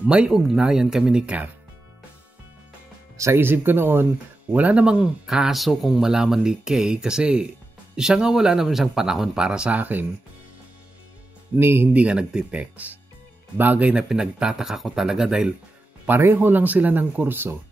may ugnayan kami ni Kath. Sa isip ko noon, wala namang kaso kung malaman ni Kay kasi siya nga wala naman siyang panahon para sa akin ni hindi nga nagtitext. Bagay na pinagtataka ko talaga dahil Pareho lang sila ng kurso,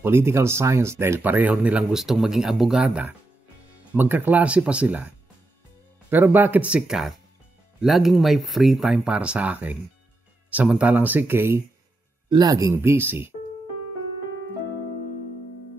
political science dahil pareho nilang gustong maging abogada. Magkaklase pa sila. Pero bakit si Kat laging may free time para sa akin, samantalang si Kay laging busy?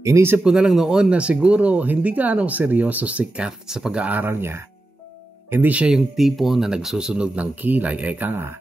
Inisip ko na lang noon na siguro hindi gaanong seryoso si Kath sa pag-aaral niya. Hindi siya yung tipo na nagsusunog ng kilay, eka nga.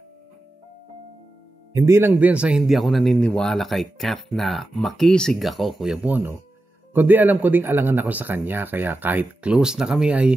Hindi lang din sa hindi ako naniniwala kay Kath na makisig ako, Kuya Bono, kundi alam ko ding alangan ako sa kanya kaya kahit close na kami ay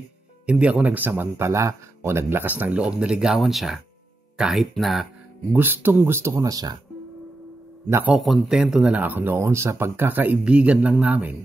hindi ako nagsamantala o naglakas ng loob na ligawan siya kahit na gustong gusto ko na siya. Nakokontento na lang ako noon sa pagkakaibigan lang namin.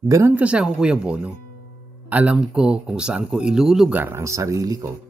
Ganon kasi ako, Kuya Bono. Alam ko kung saan ko ilulugar ang sarili ko.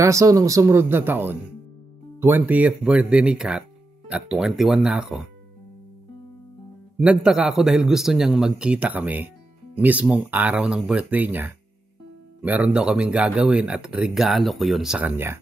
Kaso nung sumunod na taon, 20th birthday ni Kat at 21 na ako. Nagtaka ako dahil gusto niyang magkita kami mismong araw ng birthday niya. Meron daw kaming gagawin at regalo ko yun sa kanya.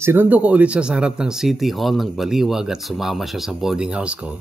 Sinundo ko ulit siya sa harap ng City Hall ng Baliwag at sumama siya sa boarding house ko.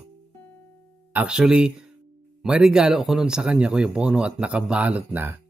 Actually, may regalo ako noon sa kanya, Kuya Bono, at nakabalot na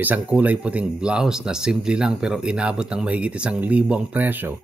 Isang kulay puting blouse na simple lang pero inabot ng mahigit isang libo ang presyo.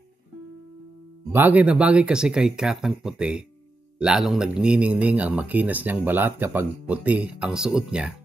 Bagay na bagay kasi kay Kat ng puti, lalong nagniningning ang makinas niyang balat kapag puti ang suot niya.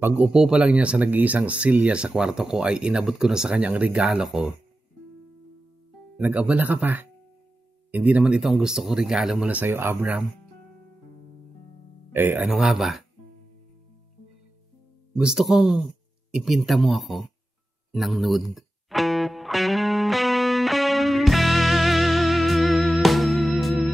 Pag upo pa lang niya sa nag-iisang silya sa kwarto ko ay inabot ko na sa kanya ang regalo ko. Nag-abala ka pa. Hindi naman ito ang gusto ko regalo mula sa iyo, Abram. Eh, ano nga ba? Gusto kong ipinta mo ako ng nude.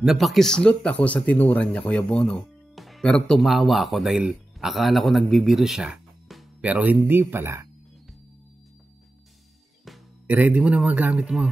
Napakislot ako sa tinuran niya, Kuya Bono. Pero tumawa ako dahil akala ko nagbibiro siya pero hindi pala. I-ready mo na mga gamit mo.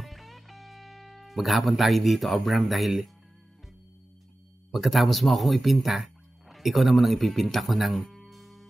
Maghapon tayo dito, Abram, dahil pagkatapos mo akong ipinta, ikaw naman ang ipipinta ko ng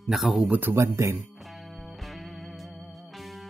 nakahubot-hubad din.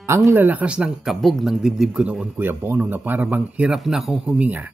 Ang lalakas ng kabog ng dibdib ko noon, Kuya Bono, na para bang hirap na akong huminga.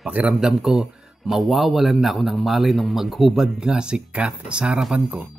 Pakiramdam ko, mawawalan na ako ng malay nung maghubad nga si Kath sa harapan ko.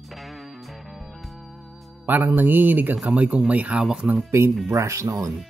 Parang nanginginig ang kamay kong may hawak ng paintbrush noon.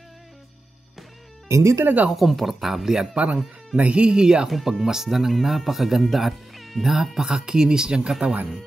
Hindi talaga ako komportable at parang nahihiya akong pagmasdan ng napakaganda at napakakinis niyang katawan.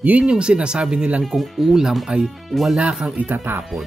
Yun yung sinasabi nilang kung ulam ay wala kang itatapon.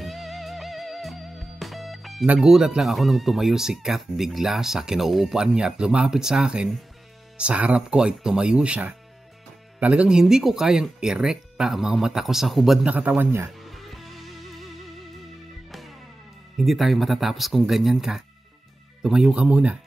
Nagulat lang ako nung tumayo si Kat bigla sa kinauupuan niya at lumapit sa akin. Sa harap ko ay tumayo siya Talagang hindi ko kayang erekta ang mga mata ko sa hubad na katawan niya. Hindi tayo matatapos kung ganyan ka. Tumayo ka muna.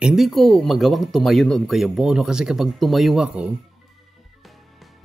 Eh, hindi ko magawang tumayo noon kayo, Bono, kasi kapag tumayo ako,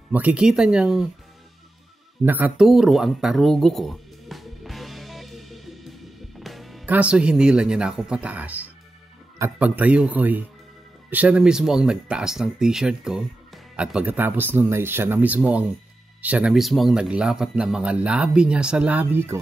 makikita niyang nakaturo ang tarugo ko. Kaso hinila niya na ako pataas. At pagtayo ko'y siya na mismo ang nagtaas ng t-shirt ko at pagkatapos nun ay siya na mismo ang siya na mismo ang naglapat ng mga labi niya sa labi ko.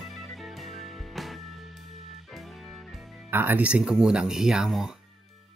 Aalisin ko muna ang hiya mo.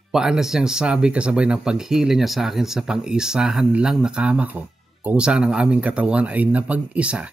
Paanas niyang sabi kasabay ng paghila niya sa akin sa pang-isahan lang na kama ko kung saan ang aming katawan ay napag-isa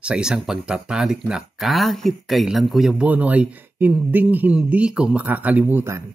sa isang pagtatalik na kahit kailan Kuya Bono ay hinding hindi ko makakalimutan.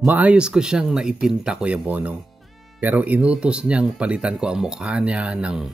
Maayos ko siyang naipinta, Kuya Bono. Pero inutos niyang palitan ko ang mukha niya ng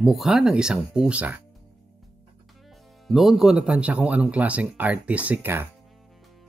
mukha ng isang pusa. Noon ko natansya kung anong klaseng artist si Kat.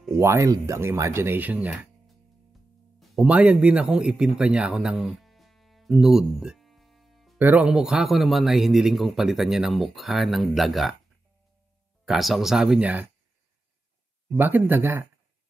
Wild ang imagination niya. Umayag din akong ipinta niya ako ng nude. Pero ang mukha ko naman ay hiniling kong palitan niya ng mukha ng daga. Kaso ang sabi niya, bakit daga?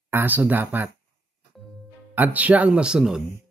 Aso dapat. At siya ang nasunod.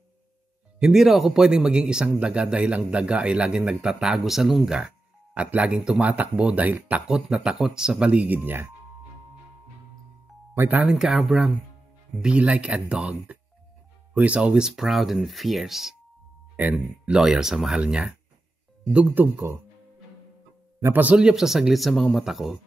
Hindi raw ako pwedeng maging isang daga dahil ang daga ay laging nagtatago sa lungga at laging tumatakbo dahil takot na takot sa paligid niya. May talent ka, Abram. Be like a dog who is always proud and fierce and loyal sa mahal niya. Dugtong ko. Napasulyap sa saglit sa mga mata ko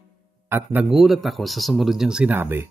at nagulat ako sa sumunod niyang sinabi.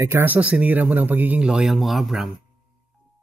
Eh kaso sinira mo ng pagiging loyal mo, Abram.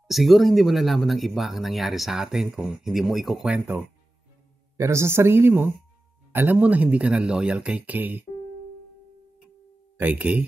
Siguro hindi mo lalaman ng iba ang nangyari sa atin kung hindi mo ikukwento. Pero sa sarili mo, alam mo na hindi ka na loyal kay Kay. Kay Kay?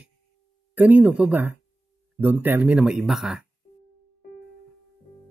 Kanino pa ba? Don't tell me na may iba ka.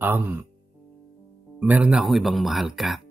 Um, meron na akong ibang mahal, Kat.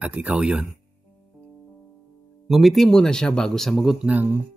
At ikaw yon. Ngumiti muna siya bago samagot ng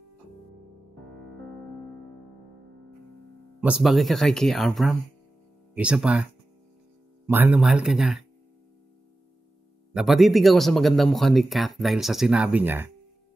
Mas bagay ka kay Kay Abram. Isa pa, mahal na mahal ka niya. Napatitig ako sa magandang mukha ni Kath dahil sa sinabi niya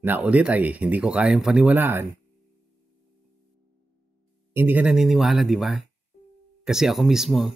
na ulit ay hindi ko kayang paniwalaan. Hindi ka naniniwala, di ba? Kasi ako mismo,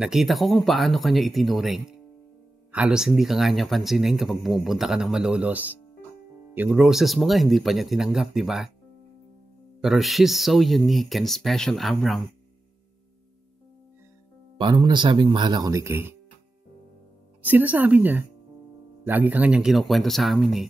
nakita ko kung paano kanya itinuring. Halos hindi ka nga niya pansinin kapag pumupunta ka ng malolos. Yung roses mo nga hindi pa niya tinanggap, di ba? Pero she's so unique and special, Abram. Paano mo nasabing mahal ako ni Kay? Sinasabi niya. Lagi ka kanyang kinukwento sa amin eh.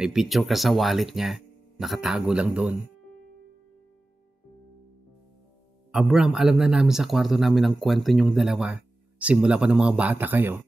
May picture ka sa wallet niya. Nakatago lang doon. Abram, alam na namin sa kwarto namin ang kwento niyong dalawa. Simula pa ng mga bata kayo.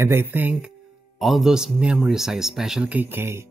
And I think all those memories ay special kay Kay.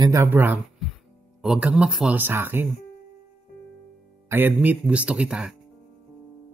And Abram, huwag kang ma-fall sa akin. I admit gusto kita.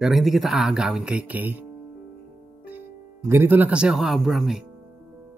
Pero hindi kita aagawin kay Kay. Ganito lang kasi ako, Abram eh.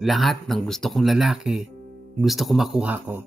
Lahat ng gusto kong lalaki, gusto ko makuha ko.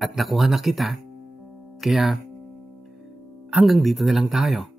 At nakuha na kita. Kaya hanggang dito na lang tayo.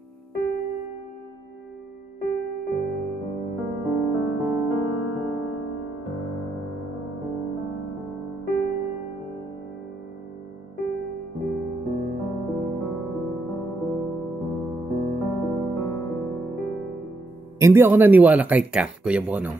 Hindi ako naniwala kay Kath, Kuya Bono.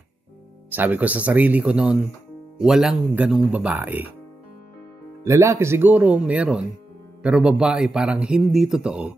Sabi ko sa sarili ko noon, walang ganong babae. Lalaki siguro meron, pero babae parang hindi totoo.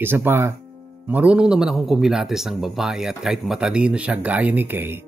Isa pa, marunong naman akong kumilates ng babae at kahit matalino siya gaya ni Kay,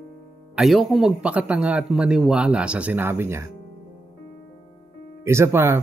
ayokong magpakatanga at maniwala sa sinabi niya. Isa pa,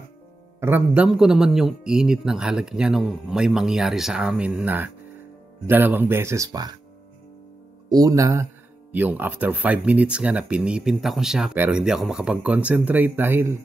ramdam ko naman yung init ng halag niya nung may mangyari sa amin na dalawang beses pa. Una, yung after 5 minutes nga na pinipinta ko siya pero hindi ako makapag-concentrate dahil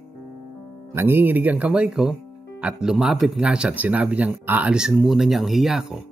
nanginginig ang kamay ko at lumapit nga siya at sinabi niyang aalisin muna niya ang hiya ko.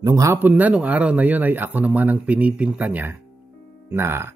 Nung hapon na nung araw na yon ay ako naman ang pinipinta niya na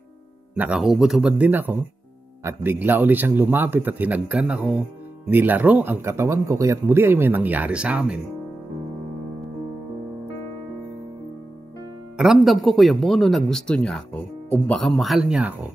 nakahubot-hubad din ako at bigla ulit siyang lumapit at hinagkan ako nilaro ang katawan ko kaya't muli ay may nangyari sa amin. Ramdam ko Kuya Bono na gusto niya ako o baka mahal niya ako.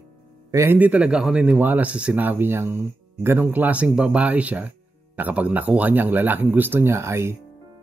Kaya hindi talaga ako naniniwala sa sinabi niyang ganong klaseng babae siya na kapag nakuha niya ang lalaking gusto niya ay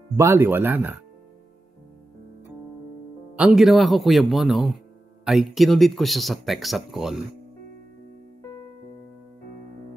bali wala na. Ang ginawa ko Kuya Bono ay kinulit ko siya sa text at call.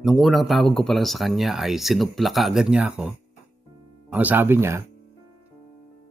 Nung unang tawag ko pa lang sa kanya ay sinupla ka agad niya ako. Ang sabi niya,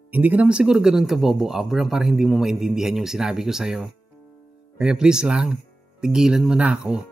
hindi ka naman siguro ganun ka, Bobo Abram, para hindi mo maintindihan yung sinabi ko sa'yo. Kaya please lang, tigilan mo na ako.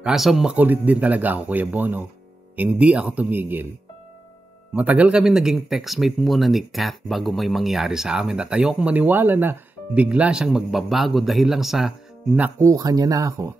Kaso makulit din talaga ako, Kuya Bono. Hindi ako tumigil. Matagal kami naging textmate muna ni Kath bago may mangyari sa amin at ayokong maniwala na bigla siyang magbabago dahil lang sa nakuha niya na ako.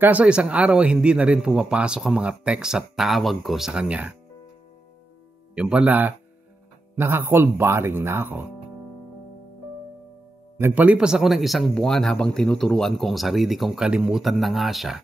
Kaso isang araw ay hindi na rin pumapasok ang mga text at tawag ko sa kanya. Yung pala, nakakall na ako. Nagpalipas ako ng isang buwan habang tinuturuan ko ang sarili kong kalimutan na nga siya.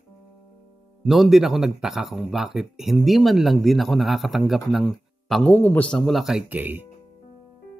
Noon din ako nagtaka kung bakit hindi man lang din ako nakakatanggap ng pangungumusta mula kay Kay.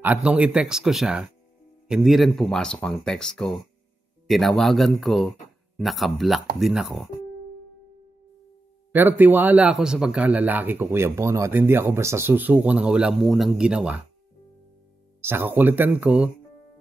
At nung i-text ko siya, hindi rin pumasok ang text ko. Tinawagan ko, nakablock din ako. Pero tiwala ako sa pagkalalaki ko, Kuya Bono, at hindi ako basta susuko nang wala munang ginawa. Sa kakulitan ko,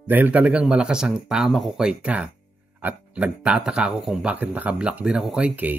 dahil talagang malakas ang tama ko kay Kat, at nagtataka ako kung bakit nakablock din ako kay Kay,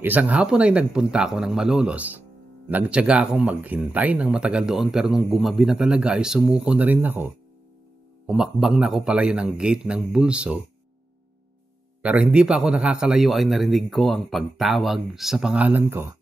isang hapon ay nagpunta ako ng malolos. Nagtyaga akong maghintay ng matagal doon pero nung gumabi na talaga ay sumuko na rin ako. Umakbang na ako palayo ng gate ng bulso Pero hindi pa ako nakakalayo ay narinig ko ang pagtawag sa pangalan ko.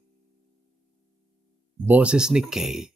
Boses ni Kay.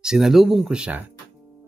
Sinalubong ko siya,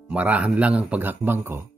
marahan lang ang paghakbang ko.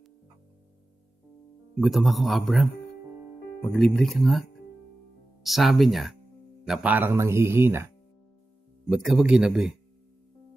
Gutom ako, Abram. Maglibre ka nga. Sabi niya na parang nanghihina. Ba't ka ba ginabi?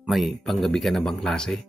May panggabi ka na bang klase?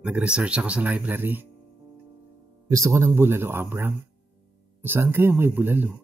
Nag-research ako sa library. Gusto ko ng bulalo, Abram. Saan kaya may bulalo?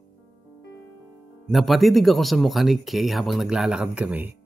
Napatitig ako sa mukha ni Kay habang naglalakad kami.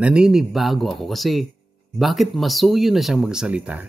Naninibago ako kasi bakit masuyo na siyang magsalita?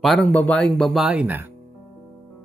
Parang babaeng babae na.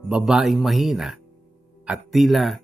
Babaeng mahina. At tila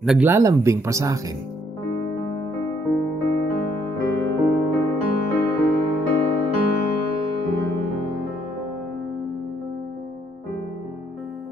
naglalambing pa sa akin.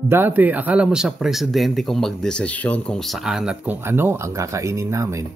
Dati, akala mo siya presidente kung magdesisyon kung saan at kung ano ang kakainin namin.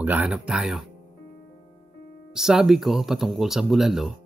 Maghahanap tayo. Sabi ko patungkol sa bulalo,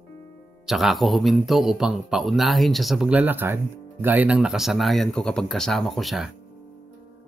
tsaka ako huminto upang paunahin siya sa paglalakad gaya ng nakasanayan ko kapag kasama ko siya.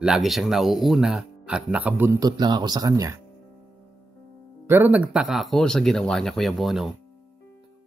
Lagi siyang nauuna at nakabuntot lang ako sa kanya. Pero nagtaka ako sa ginawa niya Kuya Bono.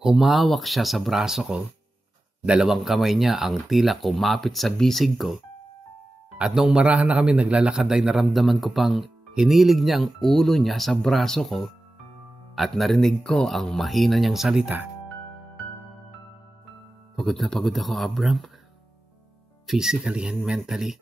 Humawak siya sa braso ko Dalawang kamay niya ang tila kumapit sa bisig ko. At noong marahan na kami naglalakad ay naramdaman ko pang hinilig niya ang ulo niya sa braso ko at narinig ko ang mahina niyang salita. Pagod na pagod ako, Abram. Physically and mentally.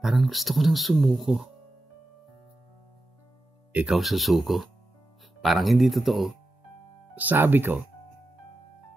Parang gusto ko nang sumuko. Ikaw susuko? Parang hindi totoo. Sabi ko,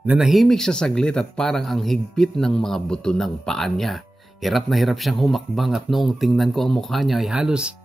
Nanahimik siya saglit at parang ang higpit ng mga buto ng paan niya. Hirap na hirap siyang humakbang at noong tingnan ko ang mukha niya ay halos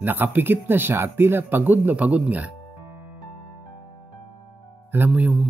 nakapikit na siya at tila pagod na pagod nga. Alam mo yung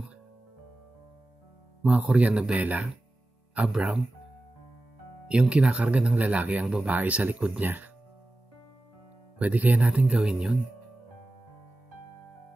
mga Korean novela, Abram, yung kinakarga ng lalaki ang babae sa likod niya. Pwede kaya natin gawin yun?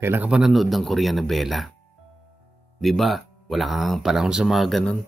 Kailan ka pa nanood ng Korean novela? Di ba, wala kang panahon sa mga ganun.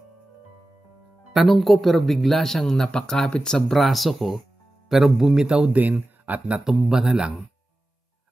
Tanong ko pero bigla siyang napakapit sa braso ko pero bumitaw din at natumba na lang.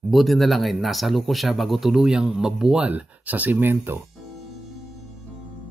Buti na lang ay nasalo ko siya bago tuluyang mabuwal sa simento.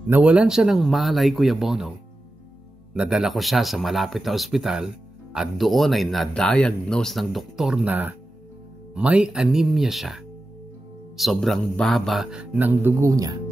Nawalan siya ng malay Kuya Bono. Nadala ko siya sa malapit na ospital at doon ay na-diagnose ng doktor na may anemia siya. Sobrang baba ng dugo niya.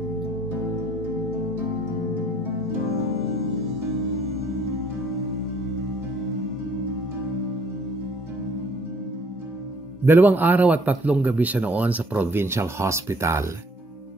Dalawang araw at tatlong gabi siya noon sa provincial hospital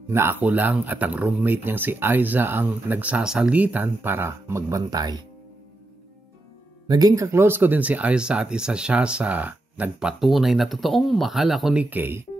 na ako lang at ang roommate niyang si Aiza ang nagsasalitan para magbantay. Naging kaklose ko din si Aiza at isa siya sa nagpatunay na totoong mahal ako ni Kay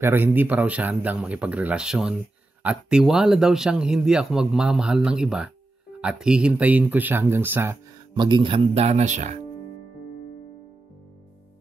pero hindi pa raw siya handang makipagrelasyon at tiwala daw siyang hindi ako magmamahal ng iba at hihintayin ko siya hanggang sa maging handa na siya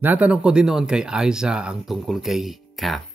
Natanong ko din noon kay Aiza ang tungkol kay Kath.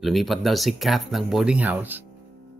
Lumipat daw si Kath ng boarding house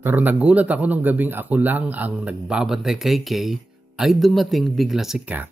pero nagulat ako nung gabing ako lang ang nagbabantay kay Kay ay dumating bigla si Kath.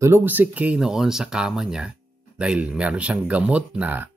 Tulog si Kay noon sa kama niya dahil meron siyang gamot na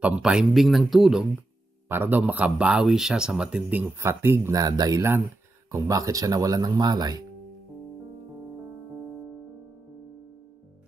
pampahimbing ng tulog para daw makabawi siya sa matinding fatigue na dahilan kung bakit siya nawalan ng malay.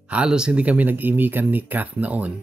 Halos hindi kami nag-imikan ni Kath noon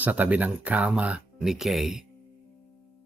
sa tabi ng kama ni Kay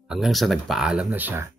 hanggang sa nagpaalam na siya.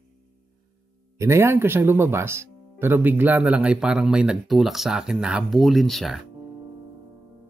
Hinayaan ko siyang lumabas pero bigla na lang ay parang may nagtulak sa akin na habulin siya.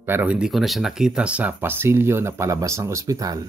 Pero hindi ko na siya nakita sa pasilyo na palabas ng ospital.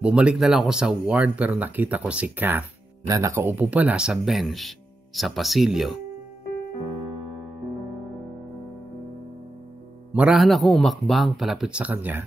Bumalik na lang ako sa ward pero nakita ko si Kath na nakaupo pala sa bench sa pasilyo Marahan ako umakbang palapit sa kanya.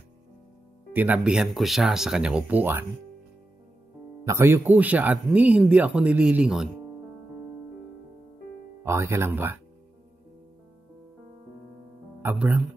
Tinabihan ko siya sa kanyang upuan. Nakayuko siya at ni hindi ako nililingon. Okay ka lang ba? Abram,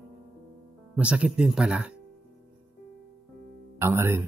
masakit din pala. Ang arin.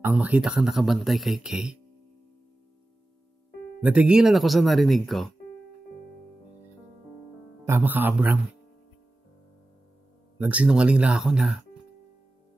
Ang makita kang nakabantay kay Kay? Natigilan ako sa narinig ko. Tama ka, Abram. Nagsinungaling lang ako na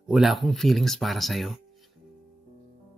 wala akong feelings para sa'yo.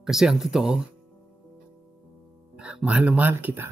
Kasi ang totoo, mahal na mahal kita.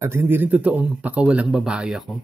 At hindi rin totoong pakawalang babae ako.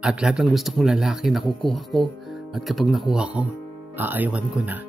At lahat ng gusto kong lalaki nakukuha ko at kapag nakuha ko, aayawan ko na.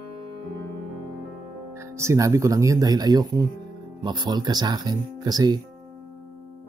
Sinabi ko lang yun dahil ayokong ma-fall ka sa akin kasi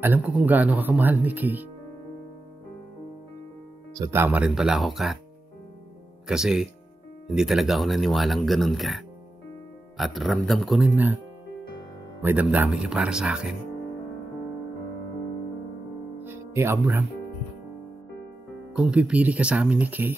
alam ko kung gaano ka kamahal ni Kay. So tama rin pala ako, Kat. Kasi hindi talaga ako naniwalang ganun ka. At ramdam ko rin na may damdamin ka para sa akin. Eh, Abraham, kung pipili ka sa amin ni Kay,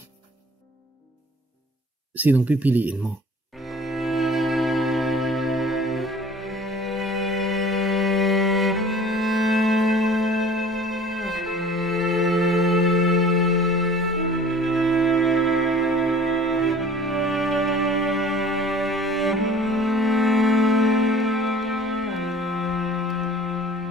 sinong pipiliin mo?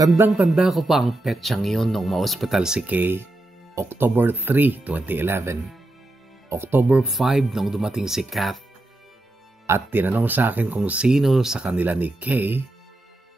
Tandang-tanda ko pa ang petsang iyon nung ma-hospital si Kay, October 3, 2011. October 5 nung dumating si Kath at tinanong sa akin kung sino sa kanila ni Kay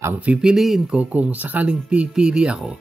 ang pipiliin ko kung sakaling pipili ako.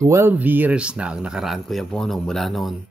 12 years na ang nakaraan ko Yabono mula noon.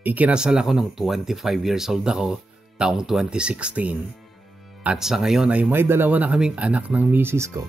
Ikinasal ako nung 25 years old ako taong 2016 at sa ngayon ay may dalawa na kaming anak ng misis ko.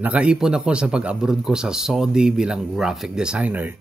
Nakaipon ako sa pag-abroad ko sa Saudi bilang graphic designer.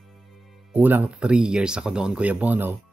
Kulang 3 years ako doon Kuya Bono.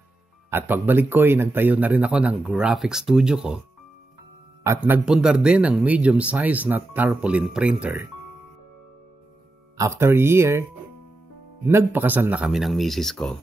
At pagbalik ko ay nagtayo na rin ako ng graphic studio ko. At nagpundar din ng medium size na tarpaulin printer. After a year, nagpakasal na kami ng misis ko.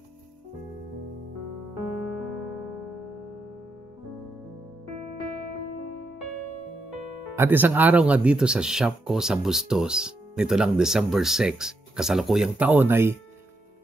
At isang araw nga dito sa shop ko sa Bustos, nito lang December 6, kasalukuyang taon ay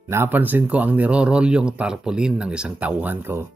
napansin ko ang niroroll yung tarpaulin ng isang tauhan ko.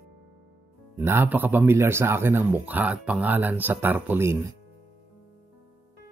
Napakapamilyar sa akin ang mukha at pangalan sa tarpaulin.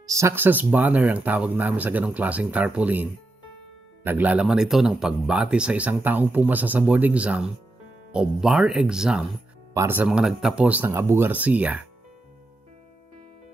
Success banner ang tawag namin sa ganong klaseng tarpaulin. Naglalaman ito ng pagbati sa isang taong pumasa sa board exam o bar exam para sa mga nagtapos ng Abu Garcia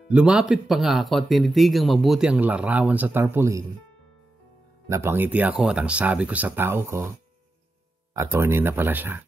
Lumapit pa nga ako at tinitigang mabuti ang larawan sa tarpaulin. Napangiti ako at ang sabi ko sa tao ko, attorney na pala siya.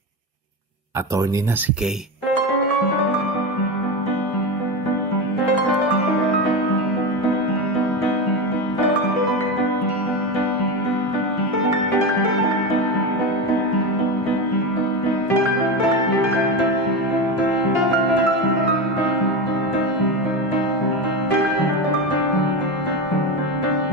Attorney na si Kay.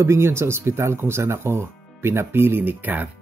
Gabing yun sa ospital kung saan ako pinapili ni Kath,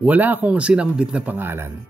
wala akong sinambit na pangalan.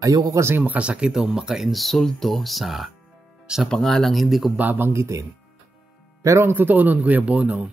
Ayoko kasi makasakit o makainsulto sa sa pangalang hindi ko babanggitin. Pero ang totoo nun, Kuya Bono,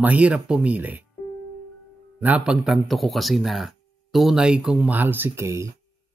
mahirap pumili. Napagtanto ko kasi na tunay kong mahal si Kay,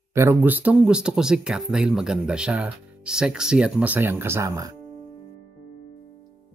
pero gustong gusto ko si Kath dahil maganda siya, sexy at masayang kasama.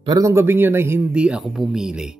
Pero nung gabing yun ay hindi ako pumili.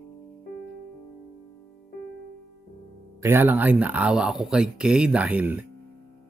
Kaya lang ay naawa ako kay Kay dahil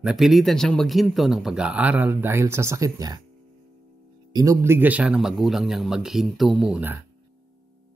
napilitan siyang maghinto ng pag-aaral dahil sa sakit niya. Inobliga siya ng magulang niyang maghinto muna.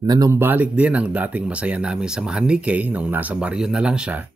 Nanumbalik din ang dating masaya naming samahan ni Kay nung nasa baryo na lang siya.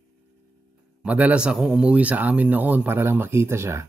Madalas akong umuwi sa amin noon para lang makita siya.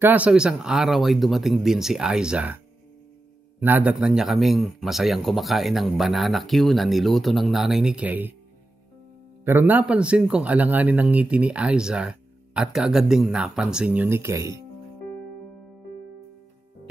Kaso isang araw ay dumating din si Aiza. Nadatnan niya kaming masayang kumakain ng banana Q na niluto ng nanay ni Kay. Pero napansin kong alanganin ng ngiti ni Aiza at kaagad ding napansin yun ni Kay.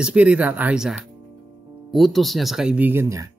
Spirit at Aiza, utos niya sa kaibigan niya.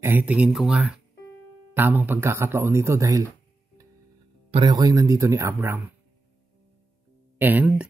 Eh, tingin ko nga, tamang pagkakataon nito dahil pareho kayong nandito ni Abram. And,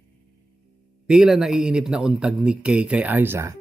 tila naiinip na untag ni Kay kay Aiza,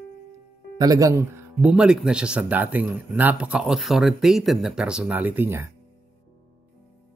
talagang bumalik na siya sa dating napaka-authoritative na personality niya.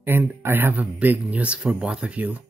And I have a big news for both of you.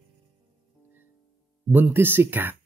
Buntis si Kat.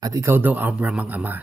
At ikaw daw, Abram, ang ama.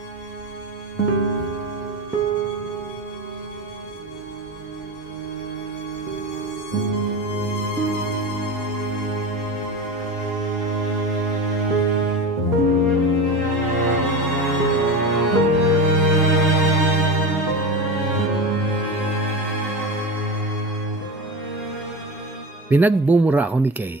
Pinagbumura ako ni Kay.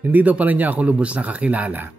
Hindi daw pala niya ako lubos na kakilala.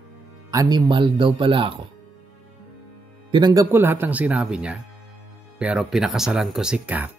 Animal daw pala ako. Tinanggap ko lahat ng sinabi niya, pero pinakasalan ko si Kat.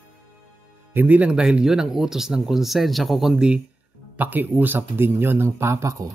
Hindi lang dahil yon ang utos ng konsensya ko, kundi pakiusap din yon ng papa ko.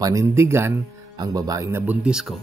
Panindigan ang babaeng nabuntis ko.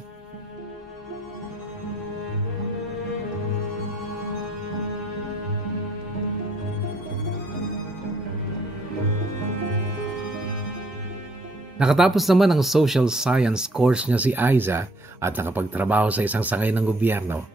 Nakatapos naman ang social science course niya si Aiza at nakapagtrabaho sa isang sangay ng gobyerno.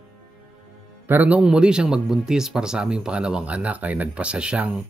Pero noong muli siyang magbuntis para sa aming pangalawang anak ay nagpasa siyang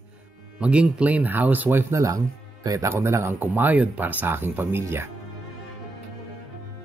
maging plain housewife na lang kahit ako na lang ang kumayod para sa aking pamilya.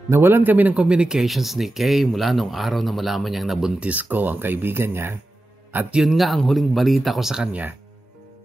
Nawalan kami ng communications ni Kay mula noong araw na malaman niyang nabuntis ko ang kaibigan niya at yun nga ang huling balita ko sa kanya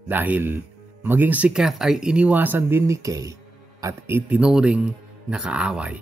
dahil maging si Kath ay iniwasan din ni Kay at itinuring na kaaway.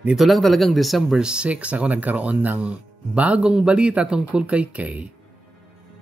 Nito lang talagang December 6 ako nagkaroon ng bagong balita tungkol kay Kay.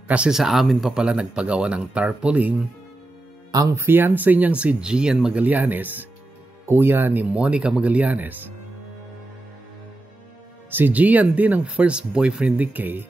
Kasi sa amin pa pala nagpagawa ng tarpaulin ang fiancé niyang si Gian Magallanes, kuya ni Monica Magallanes. Si Gian din ang first boyfriend ni Kay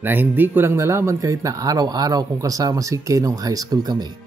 na hindi ko lang nalaman kahit na araw-araw kong kasama si Kay nung high school kami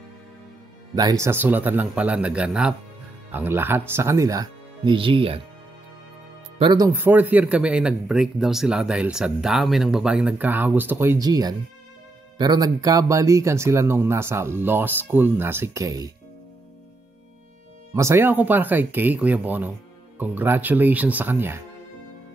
dahil sa sulatan lang pala naganap ang lahat sa kanila ni Gian. Pero nung fourth year kami ay nag-break daw sila dahil sa dami ng babaeng nagkakagusto kay Gian. Pero nagkabalikan sila nung nasa law school na si Kay. Masaya ako para kay Kay, Kuya Bono. Congratulations sa kanya.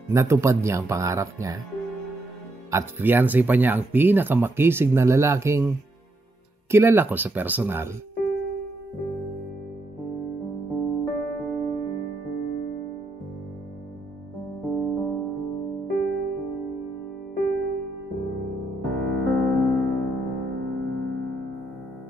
Natupad niya ang pangarap niya. At fiancé pa niya ang pinakamakisig na lalaking kilala ko sa personal.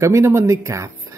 Kami naman ni Kath,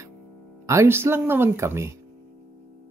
ayos lang naman kami.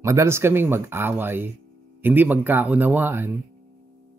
Madalas kaming mag-away, hindi magkaunawaan,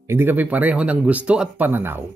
hindi kami pareho ng gusto at pananaw.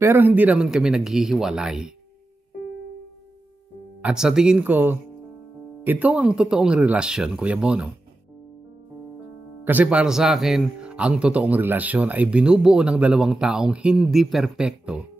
Pero hindi naman kami naghihiwalay. At sa tingin ko, ito ang totoong relasyon, Kuya Bono. Kasi para sa akin, ang totoong relasyon ay binubuo ng dalawang taong hindi perpekto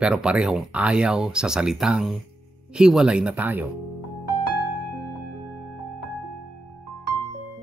pero parehong ayaw sa salitang hiwalay na tayo.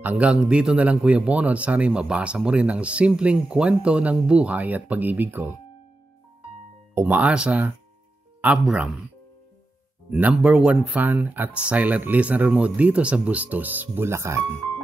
Hanggang dito na lang Kuya Bono at sana'y mabasa mo rin ang simpleng kwento ng buhay at pag-ibig ko. Umaasa, Abram, number one fan at silent listener mo dito sa Bustos, Bulacan.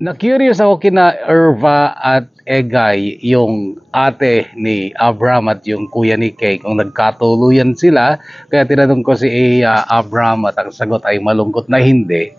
Na-curious ako kina Irva at Egay, yung ate ni Abraham at yung kuya ni Kay, kung nagkatuluyan sila. Kaya tinanong ko si uh, Abraham at ang sagot ay malungkot na hindi.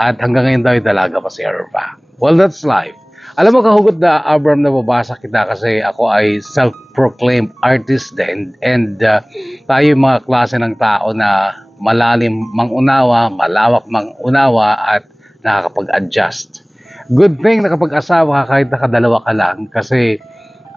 At hanggang ngayon daw dalaga pa si Irva. Well, that's life. Alam mo kahugot na Abraham na babasa kita kasi ako ay self-proclaimed artist din and uh, tayo yung mga klase ng tao na malalim mangunawa, malawak mangunawa at nakakapag-adjust good thing na kapag asawa ka kahit nakadalawa ka lang kasi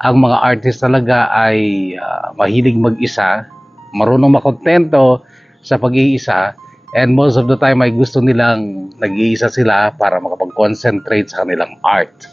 ang mga artist talaga ay uh, mahilig mag-isa, marunong makontento sa pag-iisa and most of the time ay gusto nilang nag-iisa sila para makapag-concentrate sa kanilang art.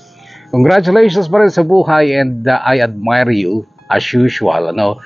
Congratulations pa rin sa buhay and uh, I admire you as usual. Ano?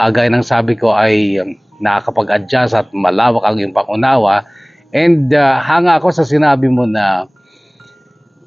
Uh, gaya ng sabi ko ay um, nakakapag-adjust at malawak ang iyong pangunawa and uh, hanga ako sa sinabi mo na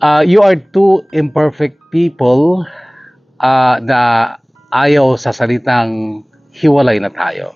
uh, you are two imperfect people uh, na ayaw sa salitang hiwalay na tayo.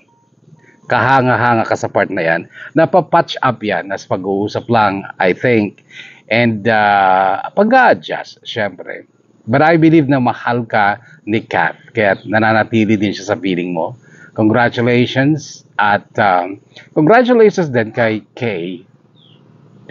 Kahanga-hanga ka sa part na yan. Napapatch up yan as pag-uusap lang, I think. And uh, pag-a-adjust, syempre. But I believe na mahal ka ni Kat. Kaya nananatili din siya sa feeling mo. Congratulations. At um, congratulations din kay Kay.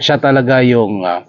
Siya talaga yung uh,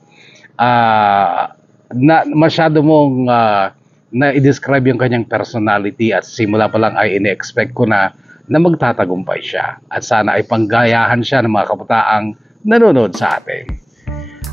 uh, na masyado mong uh, na i-describe yung kanyang personality at simula pa lang ay ini-expect ko na na magtatagumpay siya at sana ay panggayahan siya ng mga kapataang nanonood sa atin.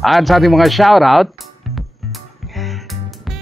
At sa ating mga shoutout,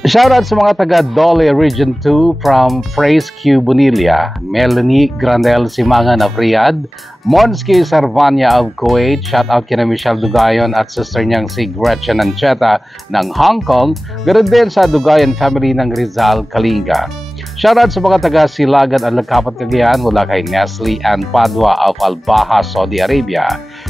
Shoutout sa mga taga Dole Region 2 from Phrase Q Bonilla, Melanie Grandel Simangan of Riyadh, Monski Sarvania of Kuwait, shoutout kina Michelle Dugayon at sister niyang si Gretchen Ancheta ng Hong Kong, ganoon din sa Dugayon family ng Rizal, Kalinga. Shoutout sa mga taga Silagan at Lagkapat Cagayan mula kay Nestle and Padua of Albaha, Saudi Arabia.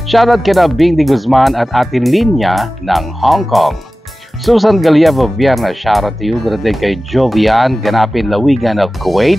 Shoutout kina Bingdi Guzman at Atin Linya ng Hong Kong. Susan Galieva Vierna, shout out to you. Grabe kay Jovian, Ganapin Lawigan of Kuwait.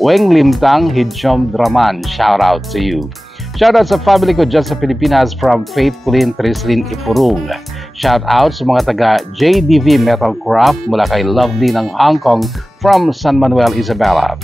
Weng Limtang, Hidjom Draman, shout out to you. Shout out sa family ko dyan sa Pilipinas from Faith Colin Trislin Ipurung. Shout out sa mga taga JDV Metal Craft mula kay Lovely ng Hong Kong from San Manuel, Isabela.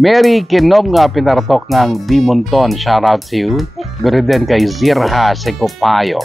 Mary Kinom nga pinaratok ng Dimonton, shout out to you. Ganoon din kay Zirha Secopayo.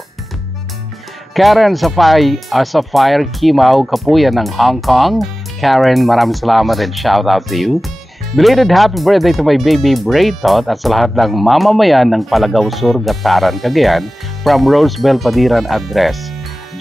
Karen Sapphire, uh, Sapphire Kimau Kapuya ng Hong Kong. Karen, maraming salamat and shout out to you. Belated happy birthday to my baby Braytot at sa lahat ng mamamayan ng Palagaw Sur, Gataran, Cagayan from Rosebell Padiran address.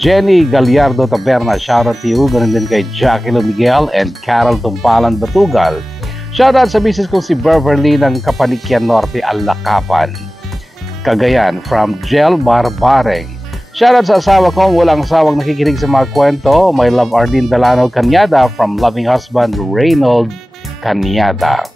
Jenny Gallardo Taberna, shout out to you. Ganun din kay Jackie Miguel and Carol Tumpalan Batugal. Shout out sa misis ko si Beverly ng Kapanikyan Norte, Alakapan. Cagayan from Gel Barbareng. Shoutout sa asawa ko, walang sawang nakikinig sa mga kwento. My love Ardin Dalano Kanyada from loving husband Reynold Kanyada.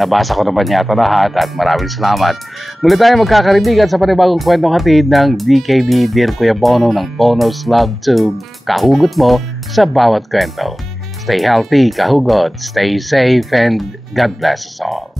Nabasa ko naman yata lahat at maraming salamat. Muli tayo magkakaridigan sa panibagong kwentong hatid ng DKB Dear Kuya Bono ng Bono's Love Tube. Kahugot mo sa bawat kwento. Stay healthy, kahugot, stay safe, and God bless us all.